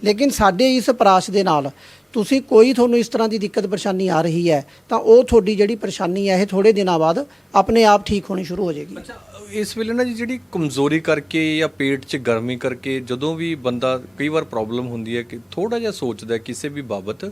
ਲੇਕਿਨ ਸਾਡੇ ਇਸ ਪ੍ਰਾਸ਼ ਦੇ ਨਾਲ ਤੁਸੀਂ ਕੋਈ ਤੁਹਾਨੂੰ ਇਸ ਤਰ੍ਹਾਂ ਦੀ ਦਿੱਕਤ ਪਰੇਸ਼ਾਨੀ ਆ ਰਹੀ ਹੈ ਤਾਂ ਉਹ ਤੁਹਾਡੀ ਜਿਹੜੀ ਪਰੇਸ਼ਾਨੀ ਹੈ ਇਹ ਥੋੜੇ ਦਿਨਾਂ ਬਾਅਦ ਆਪਣੇ ਆਪ ਠੀਕ ਹੋਣੀ ਸ਼ੁਰੂ ਹੋ ਜਾਏਗੀ। ਅੱਛਾ ਇਸ ਵੇਲੇ ਨਾ ਜੀ ਜਿਹੜੀ ਕਮਜ਼ੋਰੀ ਕਰਕੇ ਜਾਂ ਪੇਟ 'ਚ ਗਰਮੀ ਕਰਕੇ ਜਦੋਂ ਵੀ ਬੰਦਾ ਕਈ ਵਾਰ ਪ੍ਰੋਬਲਮ ਹੁੰਦੀ ਹੈ ਕਿ ਥੋੜਾ ਜਿਹਾ ਸੋਚਦਾ ਹੈ ਕਿਸੇ ਵੀ ਬਾਬਤ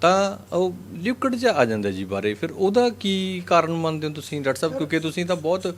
ਤਾਂ ਉਹ ਲਿਕਵਿਡ ਜਿਹਾ ਆ ਜਾਂਦਾ ਜੀ ਬਾਰੇ। ਫਿਰ ਉਹਦਾ ਕੀ ਕਾਰਨ ਮੰਨਦੇ ਹੋ ਤੁਸੀਂ ਡਾਕਟਰ ਸਾਹਿਬ? ਕਿਉਂਕਿ ਤੁਸੀਂ ਤਾਂ ਬਹੁਤ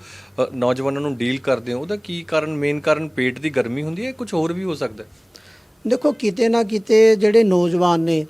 ਨੌਜਵਾਨਾਂ ਨੂੰ ਡੀਲ ਕਰਦੇ ਹੋ। ਉਹਦਾ ਕੀ ਕਾਰਨ ਮੇਨ ਕਾਰਨ ਪੇਟ ਦੀ ਗਰਮੀ ਹੁੰਦੀ ਹੈ ਕੁਝ ਹੋਰ ਵੀ ਹੋ ਸਕਦਾ ਦੇਖੋ ਕਿਤੇ ਨਾ ਕਿਤੇ ਜਿਹੜੇ ਨੌਜਵਾਨ ਨੇ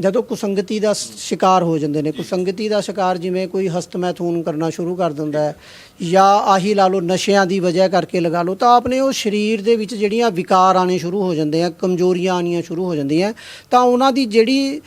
ਜਦੋਂ ਕੁਸੰਗਤੀ ਦਾ ਸ਼ਿਕਾਰ ਹੋ ਜਾਂਦੇ ਨੇ ਕੁਸੰਗਤੀ ਦਾ ਸ਼ਿਕਾਰ ਜਿਵੇਂ ਕੋਈ ਹਸਤਮੈਥੂਨ ਕਰਨਾ ਸ਼ੁਰੂ ਕਰ ਦਿੰਦਾ ਹੈ ਜਾਂ ਆਹੀ ਲਾ ਲਓ ਨਸ਼ਿਆਂ ਦੀ ਵਜ੍ਹਾ ਕਰਕੇ ਲਗਾ ਲਓ ਤਾਂ ਆਪਣੇ ਉਹ ਸਰੀਰ ਦੇ ਵਿੱਚ ਜਿਹੜੀਆਂ ਵਿਕਾਰ ਆਣੇ ਸ਼ੁਰੂ ਹੋ ਜਾਂਦੇ ਆ ਕਮਜ਼ੋਰੀਆਂ ਆਣੀਆਂ ਸ਼ੁਰੂ ਹੋ ਜਾਂਦੀਆਂ ਤਾਂ ਉਹਨਾਂ ਦੀ ਜਿਹੜੀ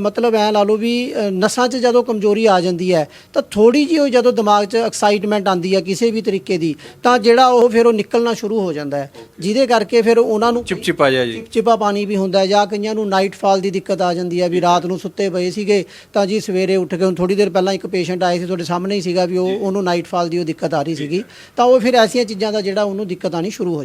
ਮਤਲਬ ਐ ਲਾ ਲਓ ਵੀ ਨਸਾਂ 'ਚ ਜਦੋਂ ਕਮਜ਼ੋਰੀ ਆ ਜਾਂਦੀ ਹੈ ਤਾਂ ਥੋੜੀ ਜਿਹੀ ਉਹ ਜਦੋਂ ਦਿਮਾਗ 'ਚ ਐਕਸਾਈਟਮੈਂਟ ਆਉਂਦੀ ਹੈ ਕਿਸੇ ਵੀ ਤਰੀਕੇ ਦੀ ਤਾਂ ਜਿਹੜਾ ਉਹ ਫਿਰ ਉਹ ਨਿਕਲਣਾ ਸ਼ੁਰੂ ਹੋ ਜਾਂਦਾ ਹੈ ਜਿਹਦੇ ਕਰਕੇ ਫਿਰ ਉਹਨਾਂ ਨੂੰ ਚਿਪਚਿਪਾ ਜਾ ਜੀ। ਚਿਪਚਿਪਾ ਪਾਣੀ ਵੀ ਹੁੰਦਾ ਜਾਂ ਕਈਆਂ ਨੂੰ ਨਾਈਟ ਫਾਲ ਦੀ ਦਿੱਕਤ ਆ ਜਾਂਦੀ ਹੈ ਵੀ ਰਾਤ ਨੂੰ ਸੁੱਤੇ ਪਏ ਸੀਗੇ ਤਾਂ ਜੀ ਸਵੇਰੇ ਉੱਠ ਕੇ ਹੁਣ ਥੋੜੀ ਦੇਰ ਪਹਿਲਾਂ ਇੱਕ ਪੇਸ਼ੈਂਟ ਆਏ ਸੀ ਤੁਹਾਡੇ ਸਾਹਮਣੇ ਹੀ ਸੀਗਾ ਵੀ ਉਹ ਉਹਨੂੰ ਨਾਈਟ ਫਾਲ ਦੀ ਉਹ ਦਿੱਕਤ ਆ ਰਹੀ ਸੀਗੀ ਤਾਂ ਉਹ ਫਿਰ ਐਸੀਆਂ ਚੀਜ਼ਾਂ ਦਾ ਜਿਹੜਾ ਉਹਨੂੰ ਦਿੱਕਤ ਆਣੀ ਸ਼ੁਰੂ ਹੋ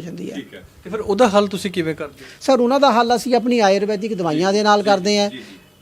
ਜਾਂਦੀ ਹੈ। ਠੀਕ ਹੈ। ਤੇ ਫਿਰ ਉਹਦਾ ਹੱਲ ਤੁਸੀਂ ਕਿਵੇਂ ਕਰਦੇ ਹੋ? ਸਰ ਉਹਨਾਂ ਦਾ ਹੱਲ ਅਸੀਂ ਆਪਣੀ ਆਯੁਰਵੈਦਿਕ ਦਵਾਈਆਂ ਦੇ ਨਾਲ ਕਰਦੇ ਹਾਂ।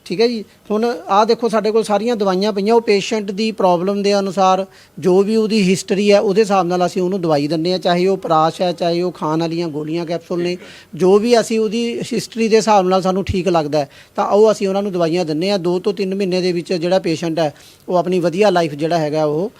ਠੀਕ ਹੈ ਜੀ। ਹੁਣ ਆਹ ਦੇਖੋ ਸਾਡੇ ਕੋਲ ਸਾਰੀਆਂ ਦਵਾਈਆਂ ਪਈਆਂ ਉਹ ਪੇਸ਼ੈਂਟ ਦੀ ਪ੍ਰੋਬਲਮ ਦੇ ਅਨੁਸਾਰ ਜੋ ਵੀ ਉਹਦੀ ਹਿਸਟਰੀ ਹੈ ਉਹਦੇ ਹਿਸਾਬ ਨਾਲ ਅਸੀਂ ਉਹਨੂੰ ਦਵਾਈ ਦਿੰਦੇ ਹਾਂ ਚਾਹੇ ਉਹ ਪਰਾਸ਼ ਹੈ ਚਾਹੇ ਉਹ ਖਾਣ ਵਾਲੀਆਂ ਗੋਲੀਆਂ ਕੈਪਸੂਲ ਨੇ ਜੋ ਵੀ ਅਸੀਂ ਉਹਦੀ ਹਿਸਟਰੀ ਦੇ ਹਿਸਾਬ ਨਾਲ ਸਾਨੂੰ ਠੀਕ ਲੱਗਦਾ ਹੈ ਤਾਂ ਉਹ ਅਸੀਂ ਉਹਨਾਂ ਨੂੰ ਦਵਾਈਆਂ ਦਿੰਦੇ ਹਾਂ। 2 ਤੋਂ 3 ਮਹੀਨੇ ਦੇ ਵਿੱਚ ਜਿਹੜਾ ਪੇਸ਼ੈਂਟ ਹੈ ਉਹ ਆਪਣੀ ਵਧੀਆ ਲਾਈਫ ਜਿਹੜਾ ਹੈਗਾ ਉਹ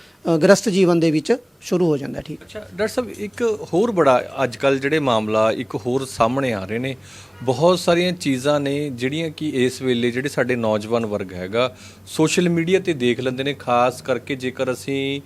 ਗ੍ਰਸਤ ਜੀਵਨ ਦੇ ਵਿੱਚ ਸ਼ੁਰੂ ਹੋ ਜਾਂਦਾ, ਠੀਕ। ਅੱਛਾ, ਡਾਕਟਰ ਸਾਹਿਬ, ਇੱਕ ਹੋਰ ਬੜਾ ਅੱਜ ਕੱਲ ਜਿਹੜੇ ਮਾਮਲਾ, ਇੱਕ ਹੋਰ ਸਾਹਮਣੇ ਆ ਰਹੇ ਨੇ। ਬਹੁਤ ਸਾਰੀਆਂ ਚੀਜ਼ਾਂ ਨੇ ਜਿਹੜੀਆਂ ਕਿ ਇਸ ਵੇਲੇ ਜਿਹੜੇ ਸਾਡੇ ਨੌਜਵਾਨ ਵਰਗ ਹੈਗਾ, ਸੋਸ਼ਲ ਮੀਡੀਆ ਤੇ ਦੇਖ ਲੈਂਦੇ ਨੇ, ਖਾਸ ਕਰਕੇ ਜੇਕਰ ਅਸੀਂ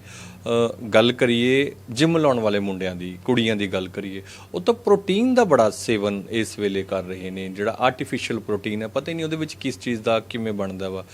ਗੱਲ ਕਰੀਏ ਜਿਮ ਲਾਉਣ ਵਾਲੇ ਮੁੰਡਿਆਂ ਦੀ, ਕੁੜੀਆਂ ਦੀ ਗੱਲ ਕਰੀਏ, ਉਹ ਤਾਂ ਪ੍ਰੋਟੀਨ ਦਾ ਬੜਾ ਸੇਵਨ ਇਸ ਵੇਲੇ ਕਰ ਰਹੇ ਨੇ, ਜਿਹੜਾ ਆਰਟੀਫੀਸ਼ੀਅਲ ਪ੍ਰੋਟੀਨ ਹੈ। ਪਤਾ ਹੀ ਨਹੀਂ ਉਹਦੇ ਵਿੱਚ ਕਿਸ ਚੀਜ਼ ਦਾ ਕਿਵੇਂ ਬਣਦਾ ਵਾ।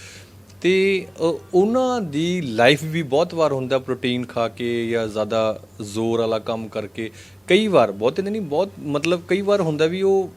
ਤੇ ਅ, ਉਹਨਾਂ ਦੀ ਲਾਈਫ ਵੀ ਬਹੁਤ ਵਾਰ ਹੁੰਦਾ ਪ੍ਰੋਟੀਨ ਖਾ ਕੇ ਜਾਂ ਜ਼ਿਆਦਾ ਜ਼ੋਰ ਵਾਲਾ ਕੰਮ ਕਰਕੇ। ਕਈ ਵਾਰ ਬਹੁਤੇ ਨਹੀਂ ਬਹੁਤ ਮਤਲਬ ਕਈ ਵਾਰ ਹੁੰਦਾ ਵੀ ਉਹ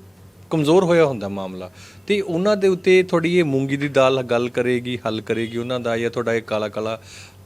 ਕਮਜ਼ੋਰ ਹੋਇਆ ਹੁੰਦਾ ਮਾਮਲਾ। ਤੇ ਉਹਨਾਂ ਦੇ ਉੱਤੇ ਥੋੜੀ ਇਹ ਮੂੰਗੀ ਦੀ ਦਾਲ ਗੱਲ ਕਰੇਗੀ ਹੱਲ ਕਰੇਗੀ ਉਹਨਾਂ ਦਾ ਜਾਂ ਤੁਹਾਡਾ ਇਹ ਕਾਲਾ ਕਾਲਾ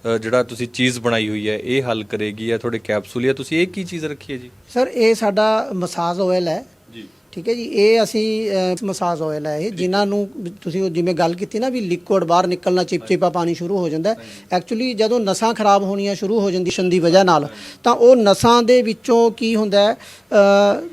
ਅ, ਜਿਹੜਾ ਤੁਸੀਂ ਚੀਜ਼ ਬਣਾਈ ਹੋਈ ਹੈ ਇਹ ਹੱਲ ਕਰੇਗੀ ਜਾਂ ਤੁਹਾਡੇ ਕੈਪਸੂਲ ਜਾਂ ਤੁਸੀਂ ਇਹ ਕੀ ਚੀਜ਼ ਰੱਖੀ ਹੈ ਜੀ? ਸਰ ਇਹ ਸਾਡਾ ਮਸਾਜ ਆਇਲ ਹੈ। ਜੀ। ਠੀਕ ਹੈ ਜੀ ਇਹ ਅਸੀਂ ਮਸਾਜ ਆਇਲ ਹੈ ਇਹ ਜਿਨ੍ਹਾਂ ਨੂੰ ਤੁਸੀਂ ਉਹ ਜਿਵੇਂ ਗੱਲ ਕੀਤੀ ਨਾ ਵੀ ਲਿਕੁਇਡ ਬਾਹਰ ਨਿਕਲਣਾ ਚਿਪਚਿਪਾ ਪਾਣੀ ਸ਼ੁਰੂ ਹੋ ਜਾਂਦਾ ਐਕਚੁਅਲੀ ਜਦੋਂ ਨਸਾਂ ਖਰਾਬ ਹੋਣੀਆਂ ਸ਼ੁਰੂ ਹੋ ਜਾਂਦੀ ਸ਼ਨ ਦੀ ਵਜ੍ਹਾ ਨਾਲ ਤਾਂ ਉਹ ਨਸਾਂ ਦੇ ਵਿੱਚੋਂ ਕੀ ਹੁੰਦਾ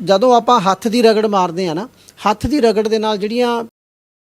ਜਦੋਂ ਆਪਾਂ ਹੱਥ ਦੀ ਰਗੜ ਮਾਰਦੇ ਆ ਨਾ ਹੱਥ ਦੀ ਰਗੜ ਦੇ ਨਾਲ ਜਿਹੜੀਆਂ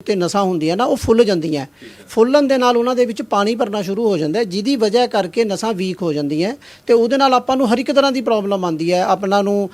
ਤੇ ਨਸਾਂ ਹੁੰਦੀਆਂ ਨਾ, ਉਹ ਫੁੱਲ ਜਾਂਦੀਆਂ। ਫੁੱਲਣ ਦੇ ਨਾਲ ਉਹਨਾਂ ਦੇ ਵਿੱਚ ਪਾਣੀ ਭਰਨਾ ਸ਼ੁਰੂ ਹੋ ਜਾਂਦਾ ਜਿਹਦੀ ਵਜ੍ਹਾ ਕਰਕੇ ਨਸਾਂ ਵੀਕ ਹੋ ਜਾਂਦੀਆਂ ਤੇ ਉਹਦੇ ਨਾਲ ਆਪਾਂ ਨੂੰ ਹਰ ਇੱਕ ਤਰ੍ਹਾਂ ਦੀ ਪ੍ਰੋਬਲਮ ਆਉਂਦੀ ਹੈ। ਆਪਣਾ ਨੂੰ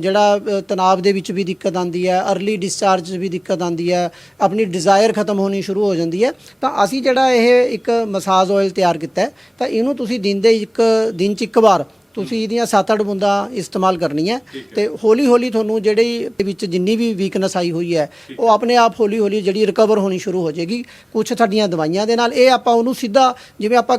ਜਿਹੜਾ ਤਣਾਅ ਦੇ ਵਿੱਚ ਵੀ ਦਿੱਕਤ ਆਉਂਦੀ ਹੈ अर्ਲੀ ਡਿਸਚਾਰਜ 'ਚ ਵੀ ਦਿੱਕਤ ਆਉਂਦੀ ਹੈ, ਆਪਣੀ ਡਿਜ਼ਾਇਰ ਖਤਮ ਹੋਣੀ ਸ਼ੁਰੂ ਹੋ ਜਾਂਦੀ ਹੈ। ਤਾਂ ਅਸੀਂ ਜਿਹੜਾ ਇਹ ਇੱਕ ਮਸਾਜ ਆਇਲ ਤਿਆਰ ਕੀਤਾ ਤਾਂ ਇਹਨੂੰ ਤੁਸੀਂ ਦਿਨ ਦੇ ਇੱਕ, ਦਿਨ 'ਚ ਇੱਕ ਵਾਰ ਤੁਸੀਂ ਇਹਦੀਆਂ 7-8 ਬੂੰਦਾਂ ਇਸਤੇਮਾਲ ਕਰਨੀਆਂ ਤੇ ਹੌਲੀ ਹੌਲੀ ਤੁਹਾਨੂੰ ਜਿਹੜੀ ਵਿੱਚ ਜਿੰਨੀ ਵੀ ਵੀਕਨੈਸ ਆਈ ਹੋਈ ਹੈ ਉਹ ਆਪਣੇ ਆਪ ਹੌਲੀ ਹੌਲੀ ਜਿਹੜੀ ਰਿਕਵਰ ਹੋਣੀ ਸ਼ੁਰੂ ਹੋ ਜਾਏਗੀ। ਕੁਝ ਸਾਡੀਆਂ ਦਵਾਈਆਂ ਦੇ ਨਾਲ ਇਹ ਆਪਾਂ ਉਹਨੂੰ ਸਿੱਧਾ ਜਿਵੇਂ ਆਪਾਂ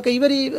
ਕਈ ਵਾਰੀ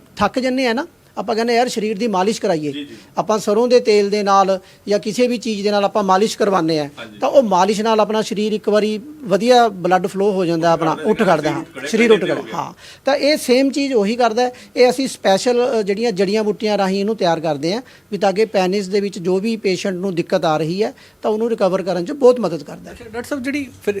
ਥੱਕ ਜੰਨੇ ਆ ਨਾ ਆਪਾਂ ਕਹਿੰਦੇ ਯਾਰ ਸਰੀਰ ਦੀ ਮਾਲਿਸ਼ ਕਰਾਈਏ। ਆਪਾਂ ਸਰੋਂ ਦੇ ਤੇਲ ਦੇ ਨਾਲ ਜਾਂ ਕਿਸੇ ਵੀ ਚੀਜ਼ ਦੇ ਨਾਲ ਆਪਾਂ ਮਾਲਿਸ਼ ਕਰਵਾਉਂਦੇ ਆ ਤਾਂ ਉਹ ਮਾਲਿਸ਼ ਨਾਲ ਆਪਣਾ ਸਰੀਰ ਇੱਕ ਵਾਰੀ ਵਧੀਆ ਬਲੱਡ ਫਲੋ ਹੋ ਜਾਂਦਾ ਆਪਣਾ ਉੱਠ ਖੜਦਾ ਹਾਂ ਸਰੀਰ ਉੱਠ ਖੜਦਾ ਹਾਂ ਤਾਂ ਇਹ ਸੇਮ ਚੀਜ਼ ਉਹੀ ਕਰਦਾ। ਇਹ ਅਸੀਂ ਸਪੈਸ਼ਲ ਜਿਹੜੀਆਂ ਜੜੀਆਂ ਬੂਟੀਆਂ ਰਾਹੀਂ ਇਹਨੂੰ ਤਿਆਰ ਕਰਦੇ ਆ ਵੀ ਤਾਂ ਕਿ ਪੈਨਿਸ ਦੇ ਵਿੱਚ ਜੋ ਵੀ ਪੇਸ਼ੈਂਟ ਨੂੰ ਦਿੱਕਤ ਆ ਰਹੀ ਹੈ ਤਾਂ ਉਹਨੂੰ ਰਿਕਵਰ ਕਰਨ 'ਚ ਬਹੁਤ ਮਦਦ ਕਰਦਾ ਹੈ। ਡਾਕਟਰ ਸਾਹਿਬ ਜਿਹੜੀ ਫਿਰ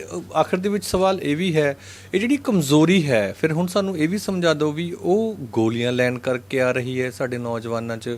ਆਖਰ ਦੇ ਵਿੱਚ ਸਵਾਲ ਇਹ ਵੀ ਹੈ ਇਹ ਜਿਹੜੀ ਕਮਜ਼ੋਰੀ ਹੈ ਫਿਰ ਹੁਣ ਸਾਨੂੰ ਇਹ ਵੀ ਸਮਝਾ ਦਿਓ ਵੀ ਉਹ ਗੋਲੀਆਂ ਲੈਣ ਕਰਕੇ ਆ ਰਹੀ ਹੈ ਸਾਡੇ ਨੌਜਵਾਨਾਂ 'ਚ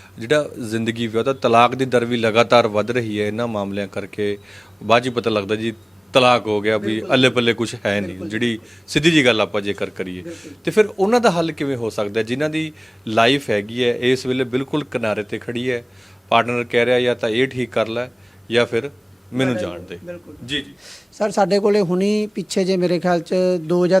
ਜਿਹੜਾ ਜ਼ਿੰਦਗੀ ਵੀ ਉਹਦਾ ਤਲਾਕ ਦੀ ਦਰ ਵੀ ਲਗਾਤਾਰ ਵੱਧ ਰਹੀ ਹੈ ਇਹਨਾਂ ਮਾਮਲਿਆਂ ਕਰਕੇ। ਬਾਅਦ 'ਚ ਹੀ ਪਤਾ ਲੱਗਦਾ ਜੀ ਤਲਾਕ ਹੋ ਗਿਆ ਵੀ ਅੱਲੇ ਪੱਲੇ ਕੁਝ ਹੈ ਨਹੀਂ ਜਿਹੜੀ ਸਿੱਧੀ ਜੀ ਗੱਲ ਆਪਾਂ ਜੇਕਰ ਕਰੀਏ। ਤੇ ਫਿਰ ਉਹਨਾਂ ਦਾ ਹੱਲ ਕਿਵੇਂ ਹੋ ਸਕਦਾ ਹੈ? ਜਿਨ੍ਹਾਂ ਦੀ ਲਾਈਫ ਹੈਗੀ ਹੈ ਇਸ ਵੇਲੇ ਬਿਲਕੁਲ ਕਿਨਾਰੇ ਤੇ ਖੜੀ ਹੈ। ਪਾਰਟਨਰ ਕਹਿ ਰਿਹਾ ਜਾਂ ਤਾਂ ਇਹ ਠੀਕ ਕਰ ਲੈ ਜਾਂ ਫਿਰ ਮੈਨੂੰ ਜਾਣ ਦੇ। ਜੀ ਜੀ। ਸਰ ਸਾਡੇ ਕੋਲੇ ਹੁਣੀ ਪਿੱਛੇ ਜੇ ਮੇਰੇ ਖਿਆਲ ਚ 2 ਜਾਂ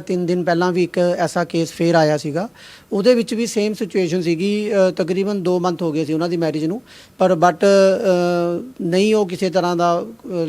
3 ਦਿਨ ਪਹਿਲਾਂ ਵੀ ਇੱਕ ਐਸਾ ਕੇਸ ਫੇਰ ਆਇਆ ਸੀਗਾ। ਉਹਦੇ ਵਿੱਚ ਵੀ ਸੇਮ ਸਿਚੁਏਸ਼ਨ ਸੀਗੀ ਤਕਰੀਬਨ 2 ਮੰਥ ਹੋ ਗਏ ਸੀ ਉਹਨਾਂ ਦੀ ਮੈਰਿਜ ਨੂੰ ਪਰ ਬਟ ਨਹੀਂ ਉਹ ਕਿਸੇ ਤਰ੍ਹਾਂ ਦਾ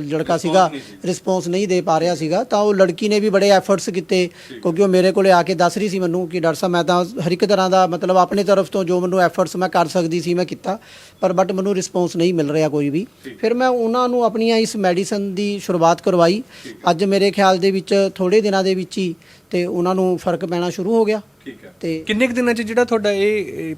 ਲੜਕਾ ਸੀਗਾ ਰਿਸਪੌਂਸ ਨਹੀਂ ਦੇ ਪਾ ਰਿਹਾ ਸੀਗਾ। ਤਾਂ ਉਹ ਲੜਕੀ ਨੇ ਵੀ ਬੜੇ ਐਫਰਟਸ ਕੀਤੇ ਕਿਉਂਕਿ ਉਹ ਮੇਰੇ ਕੋਲੇ ਆ ਕੇ ਦੱਸ ਰਹੀ ਸੀ ਮੈਨੂੰ ਕਿ ਡਾਕਟਰ ਸਾਹਿਬ ਮੈਂ ਤਾਂ ਹਰ ਇੱਕ ਤਰ੍ਹਾਂ ਦਾ ਮਤਲਬ ਆਪਣੇ ਤਰਫ ਤੋਂ ਜੋ ਮੈਨੂੰ ਐਫਰਟਸ ਮੈਂ ਕਰ ਸਕਦੀ ਸੀ ਮੈਂ ਕੀਤਾ। ਪਰ ਬਟ ਮੈਨੂੰ ਰਿਸਪੌਂਸ ਨਹੀਂ ਮਿਲ ਰਿਹਾ ਕੋਈ ਵੀ। ਫਿਰ ਮੈਂ ਉਹਨਾਂ ਨੂੰ ਆਪਣੀਆਂ ਇਸ ਮੈਡੀਸਨ ਦੀ ਸ਼ੁਰੂਆਤ ਕਰਵਾਈ। ਅੱਜ ਮੇਰੇ ਖਿਆਲ ਦੇ ਵਿੱਚ ਥੋੜੇ ਦਿਨਾਂ ਦੇ ਵਿੱਚ ਹੀ ਤੇ ਉਹਨਾਂ ਨੂੰ ਫ਼ਰਕ ਪੈਣਾ ਸ਼ੁਰੂ ਹੋ ਗਿਆ। ਠੀਕ ਹੈ। ਤੇ ਕਿੰਨੇ ਕੁ ਦਿਨਾਂ 'ਚ ਜਿਹੜਾ ਤੁਹਾਡਾ ਇਹ ਇਹ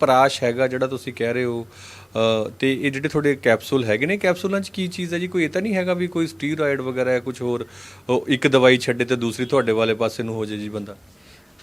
ਪਰਾਸ਼ ਹੈਗਾ ਜਿਹੜਾ ਤੁਸੀਂ ਕਹਿ ਰਹੇ ਹੋ ਅ, ਤੇ ਇਹ ਜਿਹੜੇ ਤੁਹਾਡੇ ਕੈਪਸੂਲ ਹੈਗੇ ਨੇ ਕੈਪਸੂਲਾਂ 'ਚ ਕੀ ਚੀਜ਼ ਹੈ ਜੀ? ਕੋਈ ਇਹ ਤਾਂ ਨਹੀਂ ਹੈਗਾ ਵੀ ਕੋਈ ਸਟੀਰੋਇਡ ਵਗੈਰਾ ਹੈ ਕੁਝ ਹੋਰ ਉਹ ਇੱਕ ਦਵਾਈ ਛੱਡੇ ਤੇ ਦੂਸਰੀ ਤੁਹਾਡੇ ਵਾਲੇ ਪਾਸੇ ਨੂੰ ਹੋ ਜੇ ਜੀ ਬੰਦਾ?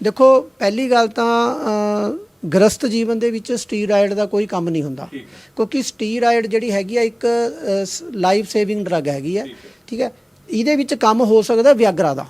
ਦੇਖੋ ਪਹਿਲੀ ਗੱਲ ਤਾਂ ਅ, ਗ੍ਰਸਤ ਜੀਵਨ ਦੇ ਵਿੱਚ ਸਟੀਰਾਇਡ ਦਾ ਕੋਈ ਕੰਮ ਨਹੀਂ ਹੁੰਦਾ। ਕਿਉਂਕਿ ਸਟੀਰਾਇਡ ਜਿਹੜੀ ਹੈਗੀ ਆ ਇੱਕ ਲਾਈਫ ਸੇਵਿੰਗ ਡਰੱਗ ਹੈਗੀ ਆ। ਠੀਕ ਹੈ? ਇਹਦੇ ਵਿੱਚ ਕੰਮ ਹੋ ਸਕਦਾ ਵਿਆਗਰਾ ਦਾ।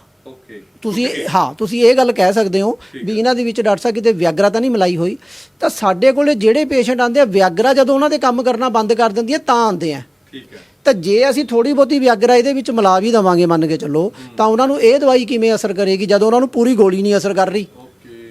ਤੁਸੀਂ ਹਾਂ। ਤੁਸੀਂ ਇਹ ਗੱਲ ਕਹਿ ਸਕਦੇ ਹੋ ਵੀ ਇਹਨਾਂ ਦੇ ਵਿੱਚ ਡਾਕਟਰ ਸਾਹਿਬ ਕਿਤੇ ਵਿਆਗਰਾ ਤਾਂ ਨਹੀਂ ਮਿਲਾਈ ਹੋਈ। ਤਾਂ ਸਾਡੇ ਕੋਲੇ ਜਿਹੜੇ ਪੇਸ਼ੈਂਟ ਆਉਂਦੇ ਆ ਵਿਆਗਰਾ ਜਦੋਂ ਉਹਨਾਂ ਦੇ ਕੰਮ ਕਰਨਾ ਬੰਦ ਕਰ ਦਿੰਦੀ ਹੈ ਤਾਂ ਆਉਂਦੇ ਆ। ਠੀਕ ਹੈ। ਤਾਂ ਜੇ ਅਸੀਂ ਥੋੜੀ ਬਹੁਤੀ ਵਿਆਗਰਾ ਇਹਦੇ ਵਿੱਚ ਮਿਲਾ ਵੀ ਦਵਾਂਗੇ ਮੰਨ ਕੇ ਚੱਲੋ ਤਾਂ ਉਹਨਾਂ ਨੂੰ ਇਹ ਦਵਾਈ ਕਿਵੇਂ ਅਸਰ ਕਰੇਗੀ ਜਦੋਂ ਉਹਨਾਂ ਨੂੰ ਪੂਰੀ ਗੋਲੀ ਨਹੀਂ ਅਸਰ ਕਰ ਰਹੀ?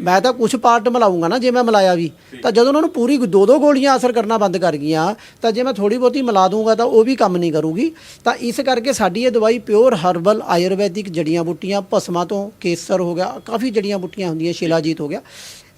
ਮੈਂ ਤਾਂ ਕੁਝ ਪਾਰਟ ਮਿਲਾਉਂਗਾ ਨਾ ਜੇ ਮੈਂ ਮਿਲਾਇਆ ਵੀ। ਤਾਂ ਜਦੋਂ ਉਹਨਾਂ ਨੂੰ ਪੂਰੀ ਦੋ ਦੋ ਗੋਲੀਆਂ ਅਸਰ ਕਰਨਾ ਬੰਦ ਕਰ ਗਈਆਂ ਤਾਂ ਜੇ ਮੈਂ ਥੋੜੀ ਬਹੁਤੀ ਮਿਲਾ ਦੂੰਗਾ ਤਾਂ ਉਹ ਵੀ ਕੰਮ ਨਹੀਂ ਕਰੂਗੀ। ਤਾਂ ਇਸ ਕਰਕੇ ਸਾਡੀ ਇਹ ਦਵਾਈ ਪਿਓਰ ਹਰਬਲ ਆਯੁਰਵੈਦਿਕ ਜੜੀਆਂ ਬੂਟੀਆਂ ਭਸਮਾਂ ਤੋਂ ਕੇਸਰ ਹੋ ਗਿਆ ਕਾਫੀ ਜੜੀਆਂ ਬੂਟੀਆਂ ਹੁੰਦੀਆਂ ਸ਼ਿਲਾਜੀਤ ਹੋ ਗਿਆ।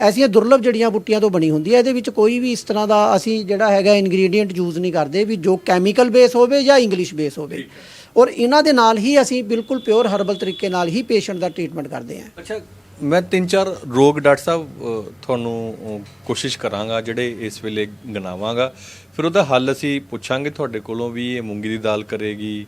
ਐਸੀਆਂ ਦੁਰਲਭ ਜੜੀਆਂ ਬੂਟੀਆਂ ਤੋਂ ਬਣੀ ਹੁੰਦੀ ਹੈ। ਇਹਦੇ ਵਿੱਚ ਕੋਈ ਵੀ ਇਸ ਤਰ੍ਹਾਂ ਦਾ ਅਸੀਂ ਜਿਹੜਾ ਹੈਗਾ ਇਨਗਰੀਡੀਅੰਟ ਯੂਜ਼ ਨਹੀਂ ਕਰਦੇ ਵੀ ਜੋ ਕੈਮੀਕਲ ਬੇਸ ਹੋਵੇ ਜਾਂ ਇੰਗਲਿਸ਼ ਬੇਸ ਹੋਵੇ। ਔਰ ਇਹਨਾਂ ਦੇ ਨਾਲ ਹੀ ਅਸੀਂ ਬਿਲਕੁਲ ਪਿਓਰ ਹਰਬਲ ਤਰੀਕੇ ਨਾਲ ਹੀ ਪੇਸ਼ੈਂਟ ਦਾ ਟ੍ਰੀਟਮੈਂਟ ਕਰਦੇ ਹਾਂ। ਅੱਛਾ ਮੈਂ ਤਿੰਨ ਚਾਰ ਰੋਗ ਡਾਕਟਰ ਸਾਹਿਬ ਤੁਹਾਨੂੰ ਕੋਸ਼ਿਸ਼ ਕਰਾਂਗਾ, ਜਿਹੜੇ ਇਸ ਵੇਲੇ ਗਿਣਾਵਾਂਗਾ। ਫਿਰ ਉਹਦਾ ਹੱਲ ਅਸੀਂ ਪੁੱਛਾਂਗੇ ਤੁਹਾਡੇ ਕੋਲੋਂ ਵੀ ਇਹ ਮੂੰਗੀ ਦੀ ਦਾਲ ਕਰੇਗੀ,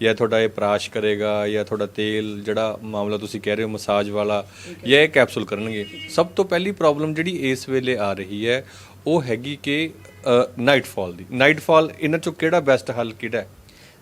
ਜਾਂ ਤੁਹਾਡਾ ਇਹ ਪ੍ਰਾਸ਼ ਕਰੇਗਾ, ਜਾਂ ਤੁਹਾਡਾ ਤੇਲ, ਜਿਹੜਾ ਮਾਮਲਾ ਤੁਸੀਂ ਕਹਿ ਰਹੇ ਹੋ, ਮਸਾਜ ਵਾਲਾ, ਜਾਂ ਇਹ ਕੈਪਸੂਲ ਕਰਨਗੇ। ਸਭ ਤੋਂ ਪਹਿਲੀ ਪ੍ਰੋਬਲਮ ਜਿਹੜੀ ਇਸ ਵੇਲੇ ਆ ਰਹੀ ਹੈ, ਉਹ ਹੈਗੀ ਕਿ ਨਾਈਟਫਾਲ ਦੀ। ਨਾਈਟਫਾਲ ਇਹਨਾਂ ਚੋਂ ਕਿਹੜਾ ਬੈਸਟ ਹੱਲ ਕਿਹੜਾ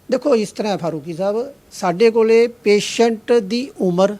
ਦੇਖੋ, ਇਸ ਤਰ੍ਹਾਂ ਫਾਰੂਕੀ ਸਾਹਿਬ, ਸਾਡੇ ਕੋਲੇ ਪੇਸ਼ੈਂਟ ਦੀ ਉਮਰ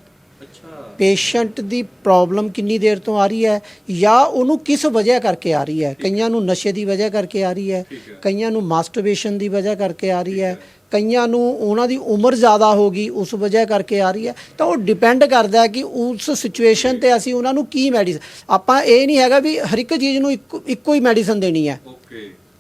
ਪੇਸ਼ੈਂਟ ਦੀ ਪ੍ਰੋਬਲਮ ਕਿੰਨੀ ਦੇਰ ਤੋਂ ਆ ਰਹੀ ਹੈ ਜਾਂ ਉਹਨੂੰ ਕਿਸ ਵਜ੍ਹਾ ਕਰਕੇ ਆ ਰਹੀ ਹੈ? ਕਈਆਂ ਨੂੰ ਨਸ਼ੇ ਦੀ ਵਜ੍ਹਾ ਕਰਕੇ ਆ ਰਹੀ ਹੈ ਕਈਆਂ ਨੂੰ ਮਾਸਟਰਬੇਸ਼ਨ ਦੀ ਵਜ੍ਹਾ ਕਰਕੇ ਆ ਰਹੀ ਹੈ ਕਈਆਂ ਨੂੰ ਉਹਨਾਂ ਦੀ ਉਮਰ ਜ਼ਿਆਦਾ ਹੋ ਗਈ ਉਸ ਵਜ੍ਹਾ ਕਰਕੇ ਆ ਰਹੀ ਹੈ। ਤਾਂ ਉਹ ਡਿਪੈਂਡ ਕਰਦਾ ਹੈ ਕਿ ਉਸ ਸਿਚੁਏਸ਼ਨ ਤੇ ਅਸੀਂ ਉਹਨਾਂ ਨੂੰ ਕੀ ਮੈਡੀਸਨ ਆਪਾਂ ਇਹ ਨਹੀਂ ਹੈਗਾ ਵੀ ਹਰ ਇੱਕ ਚੀਜ਼ ਨੂੰ ਇੱਕੋ ਹੀ ਮੈਡੀਸਨ ਦੇਣੀ ਹੈ।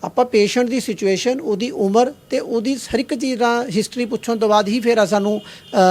ਆਪਾਂ ਪੇਸ਼ੈਂਟ ਦੀ ਸਿਚੁਏਸ਼ਨ ਉਹਦੀ ਉਮਰ ਤੇ ਉਹਦੀ ਹਰ ਇੱਕ ਚੀਜ਼ ਦਾ ਹਿਸਟਰੀ ਪੁੱਛਣ ਤੋਂ ਬਾਅਦ ਹੀ ਫਿਰ ਸਾਨੂੰ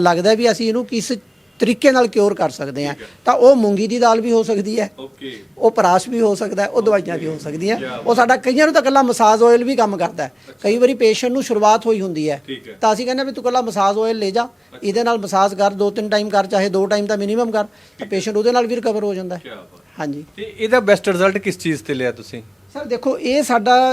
ਲੱਗਦਾ ਵੀ ਅਸੀਂ ਇਹਨੂੰ ਕਿਸ ਤਰੀਕੇ ਨਾਲ ਕਿਉਰ ਕਰ ਸਕਦੇ ਹਾਂ ਤਾਂ ਉਹ ਮੂੰਗੀ ਦੀ ਦਾਲ ਵੀ ਹੋ ਸਕਦੀ ਹੈ। ਓਕੇ ਉਹ ਪਰਾਸ਼ ਵੀ ਹੋ ਸਕਦਾ ਉਹ ਦਵਾਈਆਂ ਵੀ ਹੋ ਸਕਦੀਆਂ। ਉਹ ਸਾਡਾ ਕਈਆਂ ਨੂੰ ਤਾਂ ਇਕੱਲਾ ਮਸਾਜ ਆਇਲ ਵੀ ਕੰਮ ਕਰਦਾ ਹੈ। ਕਈ ਵਾਰੀ ਪੇਸ਼ੈਂਟ ਨੂੰ ਸ਼ੁਰੂਆਤ ਹੋਈ ਹੁੰਦੀ ਹੈ। ਤਾਂ ਅਸੀਂ ਕਹਿੰਦੇ ਵੀ ਤੂੰ ਇਕੱਲਾ ਮਸਾਜ ਆਇਲ ਲੈ ਜਾ। ਇਹਦੇ ਨਾਲ ਮਸਾਜ ਕਰ ਦੋ ਤਿੰਨ ਟਾਈਮ ਕਰ ਚਾਹੇ ਦੋ ਟਾਈਮ ਤਾਂ ਮਿਨੀਮਮ ਕਰ। ਤਾਂ ਪੇਸ਼ੈਂਟ ਉਹਦੇ ਨਾਲ ਵੀ ਰਿਕਵਰ ਹੋ ਜਾਂਦਾ ਹੈ। ਹਾਂਜੀ। ਤੇ ਇਹਦਾ ਬੈਸਟ ਰਿਜ਼ਲਟ ਕਿਸ ਚੀਜ਼ ਤੇ ਲਿਆ ਤੁਸੀਂ? ਸਰ ਦੇਖੋ ਇਹ ਸਾਡਾ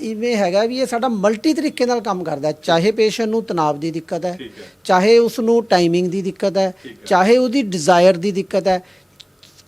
ਇਵੇਂ ਹੈਗਾ ਵੀ ਇਹ ਸਾਡਾ ਮਲਟੀ ਤਰੀਕੇ ਨਾਲ ਕੰਮ ਕਰਦਾ ਚਾਹੇ ਪੇਸ਼ੈਂਟ ਨੂੰ ਤਣਾਅ ਦੀ ਦਿੱਕਤ ਹੈ। ਚਾਹੇ ਉਸ ਨੂੰ ਟਾਈਮਿੰਗ ਦੀ ਦਿੱਕਤ ਹੈ ਚਾਹੇ ਉਹਦੀ ਡਿਜ਼ਾਇਰ ਦੀ ਦਿੱਕਤ ਹੈ।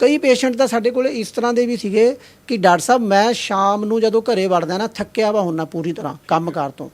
ਕਈ ਪੇਸ਼ੈਂਟ ਤਾਂ ਸਾਡੇ ਕੋਲੇ ਇਸ ਤਰ੍ਹਾਂ ਦੇ ਵੀ ਸੀਗੇ ਕਿ ਡਾਕਟਰ ਸਾਹਿਬ ਮੈਂ ਸ਼ਾਮ ਨੂੰ ਜਦੋਂ ਘਰੇ ਵੜਦਾ ਨਾ ਥੱਕਿਆ ਵਾ ਹੁੰਨਾ ਪੂਰੀ ਤਰ੍ਹਾਂ ਕੰਮਕਾਰ ਤੋਂ।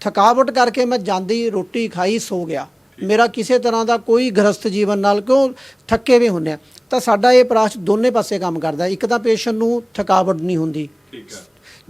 ਥਕਾਵਟ ਕਰਕੇ ਮੈਂ ਜਾਂਦੀ ਰੋਟੀ ਖਾਈ ਸੋ ਗਿਆ। ਮੇਰਾ ਕਿਸੇ ਤਰ੍ਹਾਂ ਦਾ ਕੋਈ ਗ੍ਰਸਤ ਜੀਵਨ ਨਾਲ ਕਿਉਂ ਥੱਕੇ ਵੀ ਹੁੰਨੇ ਆ? ਤਾਂ ਸਾਡਾ ਇਹ ਪ੍ਰਾਸ਼ ਦੋਨੇ ਪਾਸੇ ਕੰਮ ਕਰਦਾ। ਇੱਕ ਤਾਂ ਪੇਸ਼ੈਂਟ ਨੂੰ ਥਕਾਵਟ ਨਹੀਂ ਹੁੰਦੀ। ਠੀਕ ਹੈ।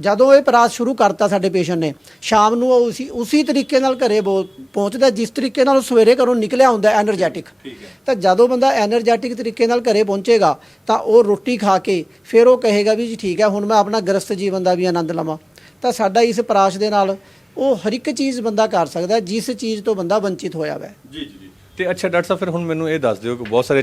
ਜਦੋਂ ਇਹ ਪ੍ਰਾਸ ਸ਼ੁਰੂ ਕਰਤਾ ਸਾਡੇ ਪੇਸ਼ੈਂਟ ਨੇ ਸ਼ਾਮ ਨੂੰ ਉਹ ਉਸੀ ਉਸੀ ਤਰੀਕੇ ਨਾਲ ਘਰੇ ਬੋ- ਪਹੁੰਚਦਾ ਜਿਸ ਤਰੀਕੇ ਨਾਲ ਉਹ ਸਵੇਰੇ ਘਰੋਂ ਨਿਕਲਿਆ ਹੁੰਦਾ ਐਨਰਜੈਟਿਕ ਠੀਕ ਹੈ। ਤਾਂ ਜਦੋਂ ਬੰਦਾ ਐਨਰਜੈਟਿਕ ਤਰੀਕੇ ਨਾਲ ਘਰੇ ਪਹੁੰਚੇਗਾ ਤਾਂ ਉਹ ਰੋਟੀ ਖਾ ਕੇ ਫਿਰ ਉਹ ਕਹੇਗਾ ਵੀ ਜੀ ਠੀਕ ਹੈ ਹੁਣ ਮੈਂ ਆਪਣਾ ਗ੍ਰਸਤ ਜੀਵਨ ਦਾ ਵੀ ਆਨੰਦ ਲਵਾਂ। ਤਾਂ ਸਾਡਾ ਇਸ ਪ੍ਰਾਸ਼ ਦੇ ਨਾਲ ਉਹ ਹਰ ਇੱਕ ਚੀਜ਼ ਬੰਦਾ ਕਰ ਸਕਦਾ ਜਿਸ ਚੀਜ਼ ਤੋਂ ਬੰਦਾ ਵੰਚਿਤ ਹੋਇਆ ਹੈ। ਜੀ ਜੀ ਜੀ। ਤੇ ਅੱਛਾ ਡਾਕਟਰ ਸਾਹਿਬ ਫਿਰ ਹੁਣ ਮੈਨੂੰ ਇਹ ਦੱਸ ਦਿਓ ਕਿ ਬਹੁਤ ਸਾਰੀਆਂ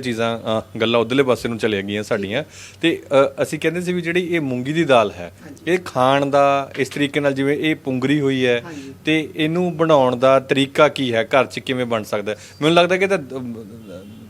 ਚੀਜ਼ਾਂ ਅ, ਗੱਲਾਂ ਉਧਰਲੇ ਪਾਸੇ ਨੂੰ ਚਲੇ ਗਈਆਂ ਸਾਡੀਆਂ। ਤੇ ਅ, ਅਸੀਂ ਕਹਿੰਦੇ ਸੀ ਵੀ ਜਿਹੜੀ ਇਹ ਮੂੰਗੀ ਦੀ ਦਾਲ ਹੈ ਇਹ ਖਾਣ ਦਾ ਇਸ ਤਰੀਕੇ ਨਾਲ ਜਿਵੇਂ ਇਹ ਪੁੰਗਰੀ ਹੋਈ ਹੈ ਤੇ ਇਹਨੂੰ ਬਣਾਉਣ ਦਾ ਤਰੀਕਾ ਕੀ ਹੈ? ਘਰ 'ਚ ਕਿਵੇਂ ਬਣ ਸਕਦਾ ਹੈ? ਮੈਨੂੰ ਲੱਗਦਾ ਕਿ ਇਹ ਤਾਂ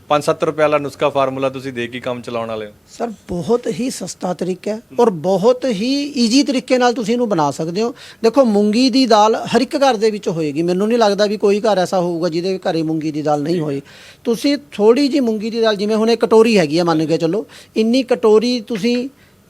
5-7 ਰੁਪਏ ਵਾਲਾ ਨੁਸਖਾ ਫਾਰਮੂਲਾ ਤੁਸੀਂ ਦੇ ਕੇ ਕੰਮ ਚਲਾਉਣ ਵਾਲੇ ਹੋ? ਸਰ ਬਹੁਤ ਹੀ ਸਸਤਾ ਤਰੀਕਾ ਹੈ ਔਰ ਬਹੁਤ ਹੀ ਈਜੀ ਤਰੀਕੇ ਨਾਲ ਤੁਸੀਂ ਇਹਨੂੰ ਬਣਾ ਸਕਦੇ ਹੋ। ਦੇਖੋ ਮੂੰਗੀ ਦੀ ਦਾਲ ਹਰ ਇੱਕ ਘਰ ਦੇ ਵਿੱਚ ਹੋਏਗੀ। ਮੈਨੂੰ ਨਹੀਂ ਲੱਗਦਾ ਵੀ ਕੋਈ ਘਰ ਐਸਾ ਹੋਊਗਾ ਜਿਹਦੇ ਘਰੇ ਮੂੰਗੀ ਦੀ ਦਾਲ ਨਹੀਂ ਹੋਈ ਤੁਸੀਂ ਥੋੜੀ ਜੀ ਮੂੰਗੀ ਦੀ ਦਾਲ ਜਿਵੇਂ ਹੁਣ ਇਹ ਕਟੋਰੀ ਹੈਗੀ ਆ ਮੰਨ ਕੇ ਚੱਲੋ ਇੰਨੀ ਕਟੋਰੀ ਤੁਸੀਂ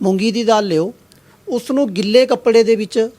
ਮੂੰਗੀ ਦੀ ਦਾਲ ਲਿਓ ਉਸ ਨੂੰ ਗਿੱਲੇ ਕੱਪੜੇ ਦੇ ਵਿੱਚ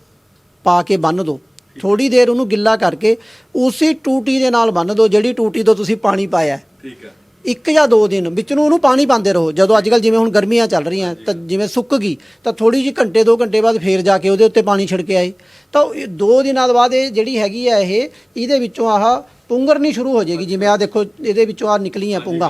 ਪਾ ਕੇ ਬੰਨ੍ਹ ਦਿਓ ਥੋੜੀ ਦੇਰ ਉਹਨੂੰ ਗਿੱਲਾ ਕਰਕੇ ਉਸੇ ਟੂਟੀ ਦੇ ਨਾਲ ਬੰਨ੍ਹ ਦਿਓ ਜਿਹੜੀ ਟੂਟੀ ਤੋਂ ਤੁਸੀਂ ਪਾਣੀ ਪਾਇਆ। ਠੀਕ ਹੈ। ਇੱਕ ਜਾਂ ਦੋ ਦਿਨ ਵਿੱਚ ਨੂੰ ਉਹਨੂੰ ਪਾਣੀ ਪਾਉਂਦੇ ਰਹੋ। ਜਦੋਂ ਅੱਜ ਕੱਲ ਜਿਵੇਂ ਹੁਣ ਗਰਮੀਆਂ ਚੱਲ ਰਹੀਆਂ ਤਾਂ ਜਿਵੇਂ ਸੁੱਕ ਗਈ ਤਾਂ ਥੋੜੀ ਜਿਹੀ ਘੰਟੇ ਦੋ ਘੰਟੇ ਬਾਅਦ ਫੇਰ ਜਾ ਕੇ ਉਹਦੇ ਉੱਤੇ ਪਾਣੀ ਛਿੜਕ ਆਏ। ਤਾਂ ਇਹ ਦੋ ਦਿਨਾਂ ਬਾਅਦ ਇਹ ਜਿਹੜੀ ਹੈਗੀ ਆ ਇਹ ਇਹਦੇ ਵਿੱਚੋਂ ਆਹ ਪੁੰਗਰਨੀ ਸ਼ੁਰੂ ਹੋ ਜਾਏਗੀ। ਜਿਵੇਂ ਆ ਦੇਖੋ ਇਹਦੇ ਵਿੱਚੋਂ ਆ ਨਿਕਲੀਆਂ ਪੁੰਗਾ।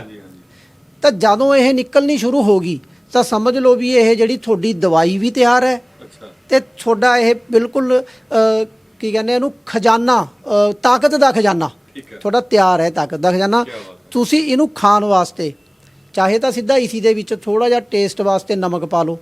ਤਾਂ ਜਦੋਂ ਇਹ ਨਿਕਲਣੀ ਸ਼ੁਰੂ ਹੋ ਗਈ ਤਾਂ ਸਮਝ ਲਓ ਵੀ ਇਹ ਜਿਹੜੀ ਤੁਹਾਡੀ ਦਵਾਈ ਵੀ ਤਿਆਰ ਹੈ ਤੇ ਤੁਹਾਡਾ ਇਹ ਬਿਲਕੁਲ ਅ, ਕੀ ਕਹਿੰਦੇ ਆ ਇਹਨੂੰ ਖਜ਼ਾਨਾ ਅ, ਤਾਕਤ ਦਾ ਖਜ਼ਾਨਾ। ਹੈ। ਤੁਹਾਡਾ ਤਿਆਰ ਹੈ ਤਾਕਤ ਦਾ ਖਜ਼ਾਨਾ। ਤੁਸੀਂ ਇਹਨੂੰ ਖਾਣ ਵਾਸਤੇ ਚਾਹੇ ਤਾਂ ਸਿੱਧਾ ਇਸੀ ਦੇ ਵਿੱਚ ਥੋੜਾ ਜਿਹਾ ਟੇਸਟ ਵਾਸਤੇ ਨਮਕ ਪਾ ਲਓ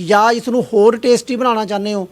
ਜਾਂ ਇਸ ਨੂੰ ਹੋਰ ਟੇਸਟੀ ਬਣਾਉਣਾ ਚਾਹੁੰਦੇ ਹੋ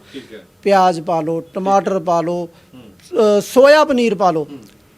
ਪਿਆਜ਼ ਪਾ ਲਓ ਟਮਾਟਰ ਪਾ ਲਓ ਸੋਇਆ ਪਨੀਰ ਪਾ ਲਓ।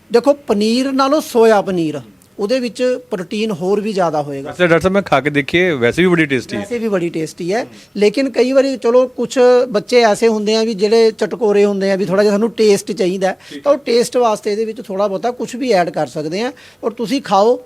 ਦੇਖੋ ਪਨੀਰ ਨਾਲੋਂ ਸੋਇਆ ਪਨੀਰ ਉਹਦੇ ਵਿੱਚ ਪ੍ਰੋਟੀਨ ਹੋਰ ਵੀ ਜ਼ਿਆਦਾ ਹੋਏਗਾ। ਵੈਸੇ ਡਾਕਟਰ ਸਾਹਿਬ ਮੈਂ ਖਾ ਕੇ ਦੇਖੀਏ ਵੈਸੇ ਵੀ ਬੜੀ ਟੇਸਟੀ ਹੈ। ਵੈਸੇ ਵੀ ਬੜੀ ਟੇਸਟੀ ਹੈ। ਲੇਕਿਨ ਕਈ ਵਾਰੀ ਚਲੋ ਕੁਝ ਬੱਚੇ ਐਸੇ ਹੁੰਦੇ ਆ ਵੀ ਜਿਹੜੇ ਚਟਕੋਰੇ ਹੁੰਦੇ ਆ ਵੀ ਥੋੜਾ ਜਿਹਾ ਸਾਨੂੰ ਟੇਸਟ ਚਾਹੀਦਾ। ਤਾਂ ਉਹ ਟੇਸਟ ਵਾਸਤੇ ਇਹਦੇ ਵਿੱਚ ਥੋੜਾ ਬਹੁਤਾ ਕੁਝ ਵੀ ਐਡ ਕਰ ਸਕਦੇ ਆ। ਔਰ ਤੁਸੀਂ ਖਾਓ।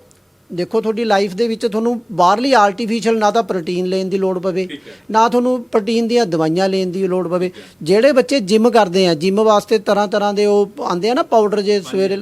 ਦੇਖੋ ਤੁਹਾਡੀ ਲਾਈਫ ਦੇ ਵਿੱਚ ਤੁਹਾਨੂੰ ਬਾਹਰਲੀ ਆਰਟੀਫੀਸ਼ੀਅਲ ਨਾ ਤਾਂ ਪ੍ਰੋਟੀਨ ਲੈਣ ਦੀ ਲੋੜ ਪਵੇ ਨਾ ਤੁਹਾਨੂੰ ਪ੍ਰੋਟੀਨ ਦੀਆਂ ਦਵਾਈਆਂ ਲੈਣ ਦੀ ਲੋੜ ਪਵੇ। ਜਿਹੜੇ ਬੱਚੇ ਜਿਮ ਕਰਦੇ ਆ ਜਿਮ ਵਾਸਤੇ ਤਰ੍ਹਾਂ ਤਰ੍ਹਾਂ ਦੇ ਉਹ ਆਉਂਦੇ ਆ ਨਾ ਪਾਊਡਰ ਜੇ ਸਵੇਰੇ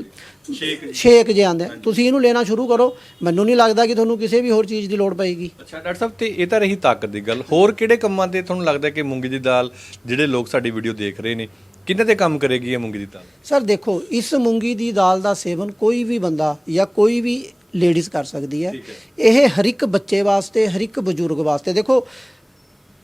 ਸ਼ੇਕ ਜੇ ਆਉਂਦੇ ਆ। ਤੁਸੀਂ ਇਹਨੂੰ ਲੈਣਾ ਸ਼ੁਰੂ ਕਰੋ। ਮੈਨੂੰ ਨਹੀਂ ਲੱਗਦਾ ਕਿ ਤੁਹਾਨੂੰ ਕਿਸੇ ਵੀ ਹੋਰ ਚੀਜ਼ ਦੀ ਲੋੜ ਪਏਗੀ। ਅੱਛਾ ਡਾਕਟਰ ਸਾਹਿਬ ਤੇ ਇਹ ਤਾਂ ਰਹੀ ਤਾਕਤ ਦੀ ਗੱਲ। ਹੋਰ ਕਿਹੜੇ ਕੰਮਾਂ ਤੇ ਤੁਹਾਨੂੰ ਲੱਗਦਾ ਕਿ ਮੂੰਗੀ ਦੀ ਦਾਲ ਜਿਹੜੇ ਲੋਕ ਸਾਡੀ ਵੀਡੀਓ ਦੇਖ ਰਹੇ ਨੇ ਕਿੰਨੇ ਤੇ ਕੰਮ ਕਰੇਗੀ ਇਹ ਮੂੰਗੀ ਦੀ ਦਾਲ? ਸਰ ਦੇਖੋ ਇਸ ਮੂੰਗੀ ਦੀ ਦਾਲ ਦਾ ਸੇਵਨ ਕੋਈ ਵੀ ਬੰਦਾ ਜਾਂ ਕੋਈ ਵੀ ਲੇਡੀਜ਼ ਕਰ ਸਕਦੀ ਹੈ। ਇਹ ਹਰ ਇੱਕ ਬੱਚੇ ਵਾਸਤੇ ਹਰ ਇੱਕ ਬਜ਼ੁਰਗ ਵਾਸਤੇ। ਦੇਖੋ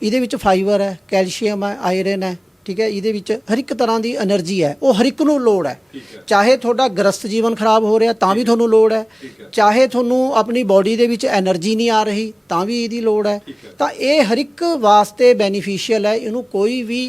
ਇਹਦੇ ਵਿੱਚ ਫਾਈਬਰ ਹੈ ਕੈਲਸ਼ੀਅਮ ਹੈ ਆਇਰਨ ਹੈ ਠੀਕ ਹੈ ਇਹਦੇ ਵਿੱਚ ਹਰ ਇੱਕ ਤਰ੍ਹਾਂ ਦੀ એનર્ਜੀ ਹੈ। ਉਹ ਹਰ ਇੱਕ ਨੂੰ ਲੋੜ ਹੈ। ਚਾਹੇ ਤੁਹਾਡਾ ਗ੍ਰਸਤ ਜੀਵਨ ਖਰਾਬ ਹੋ ਰਿਹਾ ਤਾਂ ਵੀ ਤੁਹਾਨੂੰ ਲੋੜ ਹੈ। ਚਾਹੇ ਤੁਹਾਨੂੰ ਆਪਣੀ ਬਾਡੀ ਦੇ ਵਿੱਚ એનર્ਜੀ ਨਹੀਂ ਆ ਰਹੀ ਤਾਂ ਵੀ ਇਹਦੀ ਲੋੜ ਹੈ। ਤਾਂ ਇਹ ਹਰ ਇੱਕ ਵਾਸਤੇ ਬੈਨੀਫੀਸ਼ੀਅਲ ਹੈ। ਇਹਨੂੰ ਕੋਈ ਵੀ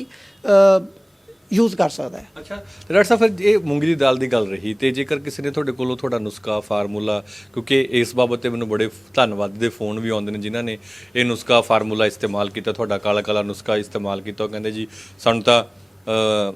ਯੂਜ਼ ਕਰ ਸਕਦਾ ਹੈ। ਅੱਛਾ, ਤੇ ਡਾਕਟਰ ਸਾਹਿਬ, ਫਿਰ ਇਹ ਮੂੰਗੀ ਦੀ ਦਾਲ ਦੀ ਗੱਲ ਰਹੀ ਤੇ ਜੇਕਰ ਕਿਸੇ ਨੇ ਤੁਹਾਡੇ ਕੋਲੋਂ ਤੁਹਾਡਾ ਨੁਸਖਾ, ਫਾਰਮੂਲਾ, ਕਿਉਂਕਿ ਇਸ ਬਾਬਤ ਤੇ ਮੈਨੂੰ ਬੜੇ ਧੰਨਵਾਦ ਦੇ ਫੋਨ ਵੀ ਆਉਂਦੇ ਨੇ ਜਿਨ੍ਹਾਂ ਨੇ ਇਹ ਨੁਸਖਾ, ਫਾਰਮੂਲਾ ਇਸਤੇਮਾਲ ਕੀਤਾ, ਤੁਹਾਡਾ ਕਾਲਾ ਕਾਲਾ ਨੁਸਖਾ ਇਸਤੇਮਾਲ ਕੀਤਾ, ਉਹ ਕਹਿੰਦੇ ਜੀ, ਸਾਨੂੰ ਤਾਂ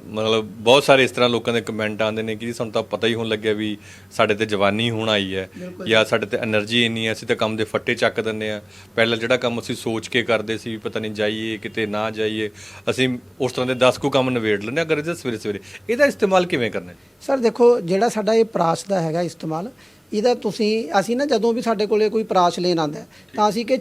ਮਤਲਬ ਬਹੁਤ ਸਾਰੇ ਇਸ ਤਰ੍ਹਾਂ ਲੋਕਾਂ ਦੇ ਕਮੈਂਟ ਆਉਂਦੇ ਨੇ ਕਿ ਜੀ ਸਾਨੂੰ ਤਾਂ ਪਤਾ ਹੀ ਹੋਣ ਲੱਗਿਆ ਵੀ ਸਾਡੇ ਤੇ ਜਵਾਨੀ ਹੁਣ ਆਈ ਹੈ ਜਾਂ ਸਾਡੇ ਤੇ એનર્ਜੀ ਇੰਨੀ ਹੈ ਅਸੀਂ ਤਾਂ ਕੰਮ ਦੇ ਫੱਟੇ ਚੱਕ ਦਿੰਨੇ ਆ ਪਹਿਲਾਂ ਜਿਹੜਾ ਕੰਮ ਅਸੀਂ ਸੋਚ ਕੇ ਕਰਦੇ ਸੀ ਵੀ ਪਤਾ ਨਹੀਂ ਜਾਈਏ ਕਿਤੇ ਨਾ ਜਾਈਏ ਅਸੀਂ ਉਸ ਤਰ੍ਹਾਂ ਦੇ 10 ਕੋ ਕੰਮ ਨਵੇੜ ਲੈਂਦੇ ਆ ਅਗਰ ਸਵੇਰੇ ਸਵੇਰੇ। ਇਹਦਾ ਇਸਤੇਮਾਲ ਕਿਵੇਂ ਕਰਨਾ ਸਰ ਦੇਖੋ ਜਿਹੜਾ ਸਾਡਾ ਇਹ ਪ੍ਰਾਸ ਦਾ ਹੈਗਾ ਇਸਤੇਮਾਲ ਇਹਦਾ ਤੁਸੀਂ ਅਸੀਂ ਨਾ ਜਦੋਂ ਵੀ ਸਾਡੇ ਕੋਲੇ ਕੋਈ ਪ੍ਰਾਸ਼ ਲੈਣ ਆਉਂਦਾ ਤਾਂ ਅਸੀਂ ਕਿ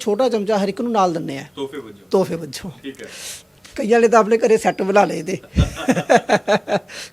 ਛੋਟਾ ਚਮਚਾ ਹਰ ਇੱਕ ਨੂੰ ਨਾਲ ਦਿੰਨੇ ਆ ਤੋਹਫੇ ਵਜੋਂ। ਤੋਹਫੇ ਵਜੋਂ। ਠੀਕ ਹੈ। ਕਈਆਂ ਨੇ ਤਾਂ ਆਪਣੇ ਘਰੇ ਸੈੱਟ ਬਣਾ ਲਏ ਤੇ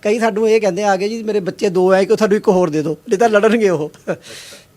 ਕਈ ਸਾਨੂੰ ਇਹ ਕਹਿੰਦੇ ਆ ਗਏ ਜੀ, ਮੇਰੇ ਬੱਚੇ ਦੋ ਆ ਕਿ ਸਾਨੂੰ ਇੱਕ ਹੋਰ ਦੇ ਦਿਓ ਨਹੀਂ ਤਾਂ ਲੜਨਗੇ ਉਹ।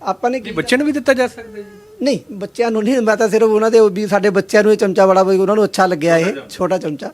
ਆਪਾਂ ਨੇ ਕੀ ਕੀ ਬੱਚੇ ਨੂੰ ਵੀ ਦਿੱਤਾ ਜਾ ਸਕਦਾ ਜੀ। ਨਹੀਂ ਬੱਚਿਆਂ ਨੂੰ ਨਹੀਂ ਮੈਂ ਤਾਂ ਸਿਰਫ ਉਹਨਾਂ ਦੇ ਵੀ ਸਾਡੇ ਬੱਚਿਆਂ ਨੂੰ ਇਹ ਚਮਚਾ ਬੜਾ ਵੀ ਉਹਨਾਂ ਨੂੰ ਅੱਛਾ ਲੱਗਿਆ ਇਹ ਛੋਟਾ ਚਮਚਾ।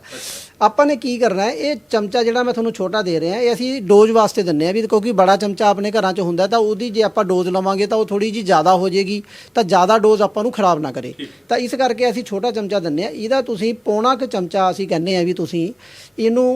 ਆਪਾਂ ਨੇ ਕੀ ਕਰਨਾ ਹੈ ਇਹ ਚਮਚਾ ਜਿਹੜਾ ਮੈਂ ਤੁਹਾਨੂੰ ਛੋਟਾ ਦੇ ਰਿਹਾ ਇਹ ਅਸੀਂ ਡੋਜ਼ ਵਾਸਤੇ ਦਿੰਨੇ ਆ ਵੀ ਕਿਉਂਕਿ ਬੜਾ ਚਮਚਾ ਆਪਣੇ ਘਰਾਂ 'ਚ ਹੁੰਦਾ ਤਾਂ ਉਹਦੀ ਜੇ ਆਪਾਂ ਡੋਜ਼ ਲਵਾਂਗੇ ਤਾਂ ਉਹ ਥੋੜੀ ਜੀ ਜ਼ਿਆਦਾ ਹੋ ਜਾਏਗੀ ਤਾਂ ਜ਼ਿਆਦਾ ਡੋਜ਼ ਆਪਾਂ ਨੂੰ ਖਰਾਬ ਨਾ ਕਰੇ। ਤਾਂ ਇਸ ਕਰਕੇ ਅਸੀਂ ਛੋਟਾ ਚਮਚਾ ਦਿੰਨੇ ਆ ਇਹਦਾ ਤੁਸੀਂ ਪੌਣਾ ਕੁ ਚਮਚਾ ਅਸੀਂ ਕਹਿੰਨੇ ਆ ਵੀ ਤੁਸੀਂ ਇਹਨੂੰ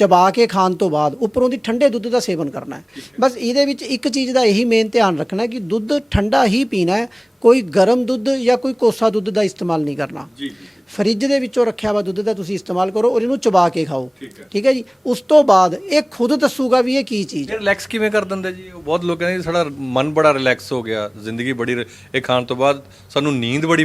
ਚਬਾ ਕੇ ਖਾਣ ਤੋਂ ਬਾਅਦ ਉੱਪਰੋਂ ਦੀ ਠੰਡੇ ਦੁੱਧ ਦਾ ਸੇਵਨ ਕਰਨਾ ਹੈ। ਬਸ ਇਹਦੇ ਵਿੱਚ ਇੱਕ ਚੀਜ਼ ਦਾ ਇਹੀ ਮੇਨ ਧਿਆਨ ਰੱਖਣਾ ਹੈ ਕਿ ਦੁੱਧ ਠੰਡਾ ਹੀ ਪੀਣਾ ਹੈ ਕੋਈ ਗਰਮ ਦੁੱਧ ਜਾਂ ਕੋਈ ਕੋਸਾ ਦੁੱਧ ਦਾ ਇਸਤੇਮਾਲ ਨਹੀਂ ਕਰਨਾ। ਜੀ। ਫਰਿੱਜ ਦੇ ਵਿੱਚੋਂ ਰੱਖਿਆ ਵਾ ਦੁੱਧ ਦਾ ਤੁਸੀਂ ਇਸਤੇਮਾਲ ਕਰੋ ਔਰ ਇਹਨੂੰ ਚਬਾ ਕੇ ਖਾਓ। ਠੀਕ ਹੈ। ਜੀ? ਉਸ ਤੋਂ ਬਾਅਦ ਇਹ ਖੁਦ ਦੱਸੂਗਾ ਵੀ ਇਹ ਕੀ ਚੀਜ਼ ਹੈ। ਰਿਲੈਕਸ ਕਿਵੇਂ ਕਰ ਦਿੰਦਾ ਜੀ? ਉਹ ਬਹੁਤ ਲੋਕ ਕਹਿੰਦੇ ਜੀ ਸਾਡਾ ਮਨ ਬੜਾ ਰਿਲੈਕਸ ਹੋ ਗਿਆ। ਜ਼ਿੰਦਗੀ ਬੜੀ ਰ- ਇਹ ਖਾਣ ਤੋਂ ਬਾਅਦ ਸਾਨੂੰ ਨੀਂਦ ਬੜੀ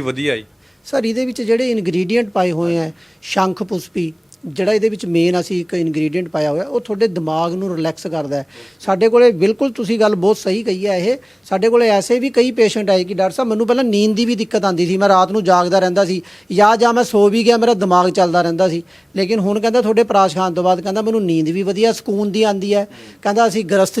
ਵਧੀਆ ਆਈ। ਸਰ ਇਹਦੇ ਵਿੱਚ ਜਿਹੜੇ ਇਨਗਰੀਡੀਅੰਟ ਪਾਏ ਹੋਏ ਆ ਸ਼ੰਖ ਪੁਸ਼ਪੀ ਜਿਹੜਾ ਇਹਦੇ ਵਿੱਚ ਮੇਨ ਅਸੀਂ ਇੱਕ ਇਨਗਰੀਡੀਅੰਟ ਪਾਇਆ ਹੋਇਆ, ਉਹ ਤੁਹਾਡੇ ਦਿਮਾਗ ਨੂੰ ਰਿਲੈਕਸ ਕਰਦਾ ਹੈ। ਸਾਡੇ ਕੋਲੇ ਬਿਲਕੁਲ ਤੁਸੀਂ ਗੱਲ ਬਹੁਤ ਸਹੀ ਕਹੀ ਹੈ ਇਹ। ਸਾਡੇ ਕੋਲੇ ਐਸੇ ਵੀ ਕਈ ਪੇਸ਼ੈਂਟ ਆਏ ਕਿ ਡਾਕਟਰ ਸਾਹਿਬ, ਮੈਨੂੰ ਪਹਿਲਾਂ ਨੀਂਦ ਦੀ ਵੀ ਦਿੱਕਤ ਆਉਂਦੀ ਸੀ, ਮੈਂ ਰਾਤ ਨੂੰ ਜਾਗਦਾ ਰਹਿੰਦਾ ਸੀ, ਜਾਂ ਜਾਂ ਮੈਂ ਸੋ ਵੀ ਗਿਆ, ਮੇਰਾ ਦਿਮਾਗ ਚੱਲਦਾ ਰਹਿੰਦਾ ਸੀ। ਲੇਕਿਨ ਹੁਣ ਕਹਿੰਦਾ ਤੁਹਾਡੇ ਪਰਾਸ਼ ਖਾਣ ਤੋਂ ਬਾਅਦ ਕਹਿੰਦਾ ਮੈਨੂੰ ਨੀਂਦ ਵੀ ਵਧੀਆ, ਸਕੂਨ ਦੀ ਆਉਂਦੀ ਹੈ। ਕਹਿੰਦਾ ਅਸੀਂ ਗ੍ਰਸਤ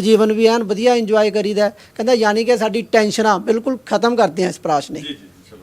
ਜੀਵਨ ਵੀ ਐਨ ਵਧੀਆ ਇੰਜੋਏ ਕਰੀਦਾ ਕਹਿੰਦਾ ਯਾਨੀ ਕਿ ਸਾਡੀ ਟੈਨਸ਼ਨਾਂ ਬਿਲਕੁਲ ਖਤਮ ਕਰਦੇ ਆ ਇਸ ਪਰਾਸ਼ ਨੇ।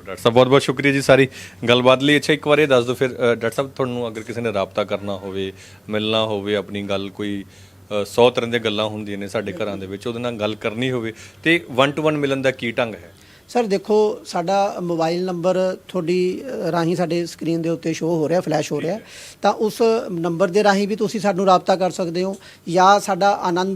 ਡਾਕਟਰ ਸਾਹਿਬ ਬਹੁਤ ਬਹੁਤ ਸ਼ੁਕਰੀਆ ਜੀ ਸਾਰੀ ਗੱਲਬਾਤ ਲਈ। ਅੱਛਾ ਇੱਕ ਵਾਰ ਇਹ ਦੱਸ ਦਿਓ ਫਿਰ ਅ, ਡਾਕਟਰ ਸਾਹਿਬ ਤੁਹਾਨੂੰ ਅਗਰ ਕਿਸੇ ਨੇ ਰਾਬਤਾ ਕਰਨਾ ਹੋਵੇ ਮਿਲਣਾ ਹੋਵੇ ਆਪਣੀ ਗੱਲ ਕੋਈ 100 ਤਰ੍ਹਾਂ ਦੀਆਂ ਗੱਲਾਂ ਹੁੰਦੀਆਂ ਨੇ ਸਾਡੇ ਘਰਾਂ ਦੇ ਵਿੱਚ ਉਹਦੇ ਨਾਲ ਗੱਲ ਕਰਨੀ ਹੋਵੇ ਤੇ 1 ਟੂ 1 ਮਿਲਣ ਦਾ ਕੀ ਢੰਗ ਹੈ? ਸਰ ਦੇਖੋ ਸਾਡਾ ਮੋਬਾਈਲ ਨੰਬਰ ਤੁਹਾਡੀ ਅ, ਰਾਹੀਂ ਸਾਡੇ ਸਕਰੀਨ ਦੇ ਉੱਤੇ ਸ਼ੋਅ ਹੋ ਰਿਹਾ ਫਲੈਸ਼ ਹੋ ਰਿਹਾ। ਤਾਂ ਉਸ ਨੰਬਰ ਦੇ ਰਾਹੀਂ ਵੀ ਤੁਸੀਂ ਸਾਨੂੰ ਰਾਬਤਾ ਕਰ ਸਕਦੇ ਹੋ ਜਾਂ ਸਾਡਾ ਆਨੰਦ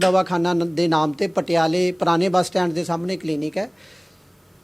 ਦਵਾਖਾਨਾ ਨ- ਦੇ ਨਾਮ ਤੇ ਪਟਿਆਲੇ ਪੁਰਾਣੇ ਬੱਸ ਸਟੈਂਡ ਦੇ ਸਾਹਮਣੇ ਕਲੀਨਿਕ ਹੈ।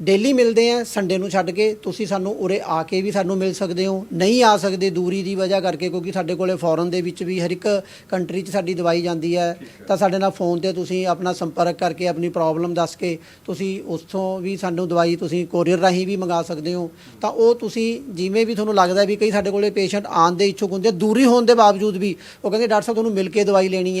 ਡੇਲੀ ਮਿਲਦੇ ਆ ਸੰਡੇ ਨੂੰ ਛੱਡ ਕੇ ਤੁਸੀਂ ਸਾਨੂੰ ਉਰੇ ਆ ਕੇ ਵੀ ਸਾਨੂੰ ਮਿਲ ਸਕਦੇ ਹੋ। ਨਹੀਂ ਆ ਸਕਦੇ ਦੂਰੀ ਦੀ ਵਜ੍ਹਾ ਕਰਕੇ ਕਿਉਂਕਿ ਸਾਡੇ ਕੋਲੇ ਫੋਰਨ ਦੇ ਵਿੱਚ ਵੀ ਹਰ ਇੱਕ ਕੰਟਰੀ 'ਚ ਸਾਡੀ ਦਵਾਈ ਜਾਂਦੀ ਹੈ। ਤਾਂ ਸਾਡੇ ਨਾਲ ਫੋਨ ਤੇ ਤੁਸੀਂ ਆਪਣਾ ਸੰਪਰਕ ਕਰਕੇ ਆਪਣੀ ਪ੍ਰੋਬਲਮ ਦੱਸ ਕੇ ਤੁਸੀਂ ਉੱਥੋਂ ਵੀ ਸਾਨੂੰ ਦਵਾਈ ਤੁਸੀਂ ਕੋਰੀਅਰ ਰਾਹੀਂ ਵੀ ਮੰਗਾ ਸਕਦੇ ਹੋ। ਤਾਂ ਉਹ ਤੁਸੀਂ ਜਿਵੇਂ ਵੀ ਤੁਹਾਨੂੰ ਲੱਗਦਾ ਵੀ ਕਈ ਸਾਡੇ ਕੋਲੇ ਪੇਸ਼ੈਂਟ ਆਉਣ ਦੇ ਇੱਛੁਕ ਹੁੰਦੇ ਦੂਰੀ ਹੋਣ ਦੇ ਬਾਵਜੂਦ ਵੀ ਉਹ ਕਹਿੰਦੇ ਡਾਕਟਰ ਸਾਹਿਬ ਤੁਹਾਨੂੰ ਮਿਲ ਕੇ ਦਵਾਈ ਲੈਣੀ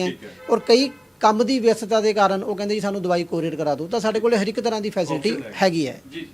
ਹੈ। ਔਰ ਕਈ ਕੰਮ ਦੀ ਵਿਅਸਤਤਾ ਦੇ ਕਾਰਨ ਉਹ ਕਹਿੰਦੇ ਜੀ ਸਾਨੂੰ ਦਵਾਈ ਕੋਰੀਅਰ ਕਰਾ ਦਿਓ। ਤਾਂ ਸਾਡੇ ਕੋਲੇ ਹਰ ਇੱਕ ਤਰ੍ਹਾਂ ਦੀ ਫੈਸਿਲਿਟੀ ਹੈਗੀ। ਹੈ। ਜੀ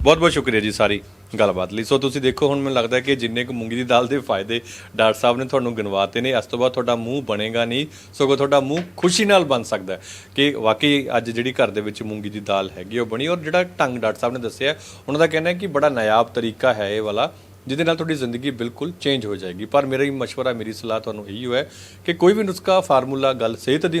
ਬਹੁਤ ਬਹੁਤ ਸ਼ੁਕਰੀਆ ਜੀ ਸਾਰੀ ਗੱਲਬਾਤ ਲਈ। ਸੋ ਤੁਸੀਂ ਦੇਖੋ ਹੁਣ ਮੈਨੂੰ ਲੱਗਦਾ ਕਿ ਜਿੰਨੇ ਕੁ ਮੂੰਗੀ ਦੀ ਦਾਲ ਦੇ ਫਾਇਦੇ ਡਾਕਟਰ ਸਾਹਿਬ ਨੇ ਤੁਹਾਨੂੰ ਗਿਣਵਾਤੇ ਨੇ ਇਸ ਤੋਂ ਬਾਅਦ ਤੁਹਾਡਾ ਮੂੰਹ ਬਣੇਗਾ ਨਹੀਂ। ਸਗੋਂ ਤੁਹਾਡਾ ਮੂੰਹ ਖੁਸ਼ੀ ਨਾਲ ਬਣ ਸਕਦਾ ਹੈ ਕਿ ਵਾਕਈ ਅੱਜ ਜਿਹੜੀ ਘਰ ਦੇ ਵਿੱਚ ਮੂੰਗੀ ਦੀ ਦਾਲ ਹੈਗੀ ਉਹ ਬਣੀ। ਔਰ ਜਿਹੜਾ ਢੰਗ ਡਾਕਟਰ ਸਾਹਿਬ ਨੇ ਦੱਸਿਆ ਉਹਨਾਂ ਦਾ ਕਹਿਣਾ ਹੈ ਕਿ ਬੜਾ ਨਾਯਾਬ ਤਰੀਕਾ ਹੈ ਇਹ ਵਾਲਾ। ਜਿਹਦੇ ਨਾਲ ਤੁਹਾਡੀ ਜ਼ਿੰਦਗੀ ਬਿਲਕੁਲ ਚੇਂਜ ਹੋ ਜਾਏਗੀ ਪਰ ਮੇਰਾ ਹੀ مشورہ ਮੇਰੀ ਸਲਾਹ ਤੁਹਾਨੂੰ ਇਹੀ ਹੈ ਕਿ ਕੋਈ ਵੀ ਨੁਸਖਾ ਫਾਰਮੂਲਾ ਗੱਲ ਸਿਹਤ ਦੀ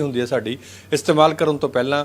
ਹੁੰਦੀ ਹੈ ਸਾਡੀ ਇਸਤੇਮਾਲ ਕਰਨ ਤੋਂ ਪਹਿਲਾਂ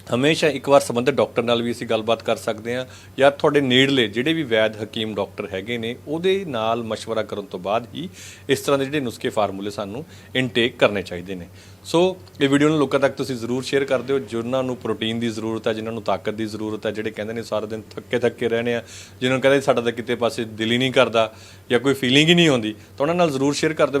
ਹਮੇਸ਼ਾ ਇੱਕ ਵਾਰ ਸੰਬੰਧਿਤ ਡਾਕਟਰ ਨਾਲ ਵੀ ਅਸੀਂ ਗੱਲਬਾਤ ਕਰ ਸਕਦੇ ਹਾਂ ਜਾਂ ਤੁਹਾਡੇ ਨੇੜਲੇ ਜਿਹੜੇ ਵੀ ਵੈਦ ਹਕੀਮ ਡਾਕਟਰ ਹੈਗੇ ਨੇ ਉਹਦੇ ਨਾਲ مشورہ ਕਰਨ ਤੋਂ ਬਾਅਦ ਹੀ ਇਸ ਤਰ੍ਹਾਂ ਦੇ ਜਿਹੜੇ ਨੁਸਖੇ ਫਾਰਮੂਲੇ ਸਾਨੂੰ ਇਨਟੇਕ ਕਰਨੇ ਚਾਹੀਦੇ ਨੇ ਸੋ ਇਹ ਵੀਡੀਓ ਨੂੰ ਲੋਕਾਂ ਤੱਕ ਤੁਸੀਂ ਜ਼ਰੂਰ ਸ਼ੇਅਰ ਕਰ ਦਿਓ ਜਿਨ੍ਹਾਂ ਨੂੰ ਪ੍ਰੋਟੀਨ ਦੀ ਜ਼ਰੂਰਤ ਹੈ ਜਿਨ੍ਹਾਂ ਨੂੰ ਤਾਕਤ ਦੀ ਜ਼ਰੂਰਤ ਹੈ ਜਿਹੜੇ ਕਹਿੰਦੇ ਨੇ ਸਾਰਾ ਦਿਨ ਥੱਕੇ ਥੱਕੇ ਰਹਿੰਦੇ ਆ ਜਿਨ੍ਹਾਂ ਨੂੰ ਕਹਿੰਦੇ ਸਾਡਾ ਤਾਂ ਕਿਤੇ ਪਾਸੇ ਦਿਲ ਹੀ ਨਹੀਂ ਕਰਦਾ ਜਾਂ ਕੋਈ ਫੀਲਿੰਗ ਹੀ ਨਹੀਂ ਆਉਂਦੀ, ਤਾਂ ਉਹਨਾਂ ਨਾਲ ਜ਼ਰੂਰ ਸ਼ੇਅਰ ਕਰ ਦਿਓ।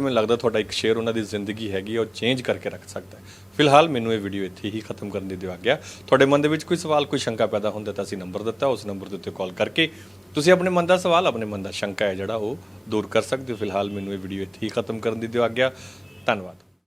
ਮੈਨੂੰ ਲੱਗਦਾ ਤੁਹਾਡਾ ਇੱਕ ਸ਼ੇਅਰ ਉਹਨਾਂ ਦੀ ਜ਼ਿੰਦਗੀ ਹੈਗੀ ਹੈ ਉਹ ਚੇਂਜ ਕਰਕੇ ਰੱਖ ਸਕਦਾ ਫਿਲਹਾਲ ਮੈਨੂੰ ਇਹ ਵੀਡੀਓ ਇੱਥੇ ਹੀ ਖਤਮ ਕਰਨ ਦੀ ਦਿਓ ਗਿਆ ਤੁਹਾਡੇ ਮਨ ਦੇ ਵਿੱਚ ਕੋਈ ਸਵਾਲ, ਕੋਈ ਸ਼ੰਕਾ ਪੈਦਾ ਹੁੰਦਾ ਤਾਂ ਅਸੀਂ ਨੰਬਰ ਦਿੱਤਾ, ਉਸ ਨੰਬਰ ਦੇ ਉੱਤੇ ਕਾਲ ਕਰਕੇ ਤੁਸੀਂ ਆਪਣੇ ਮਨ ਦਾ ਸਵਾਲ, ਆਪਣੇ ਮਨ ਦਾ ਸ਼ੰਕਾ ਹੈ ਜਿਹੜਾ ਉਹ ਦੂਰ ਕਰ ਸਕਦੇ ਹੋ। ਫਿਲਹਾਲ ਮੈਨੂੰ ਇਹ ਵੀਡੀਓ ਇੱਥੇ ਹੀ ਖਤਮ ਕਰਨ ਦੀ ਦਿਓ ਗਿਆ ਧੰਨਵਾਦ।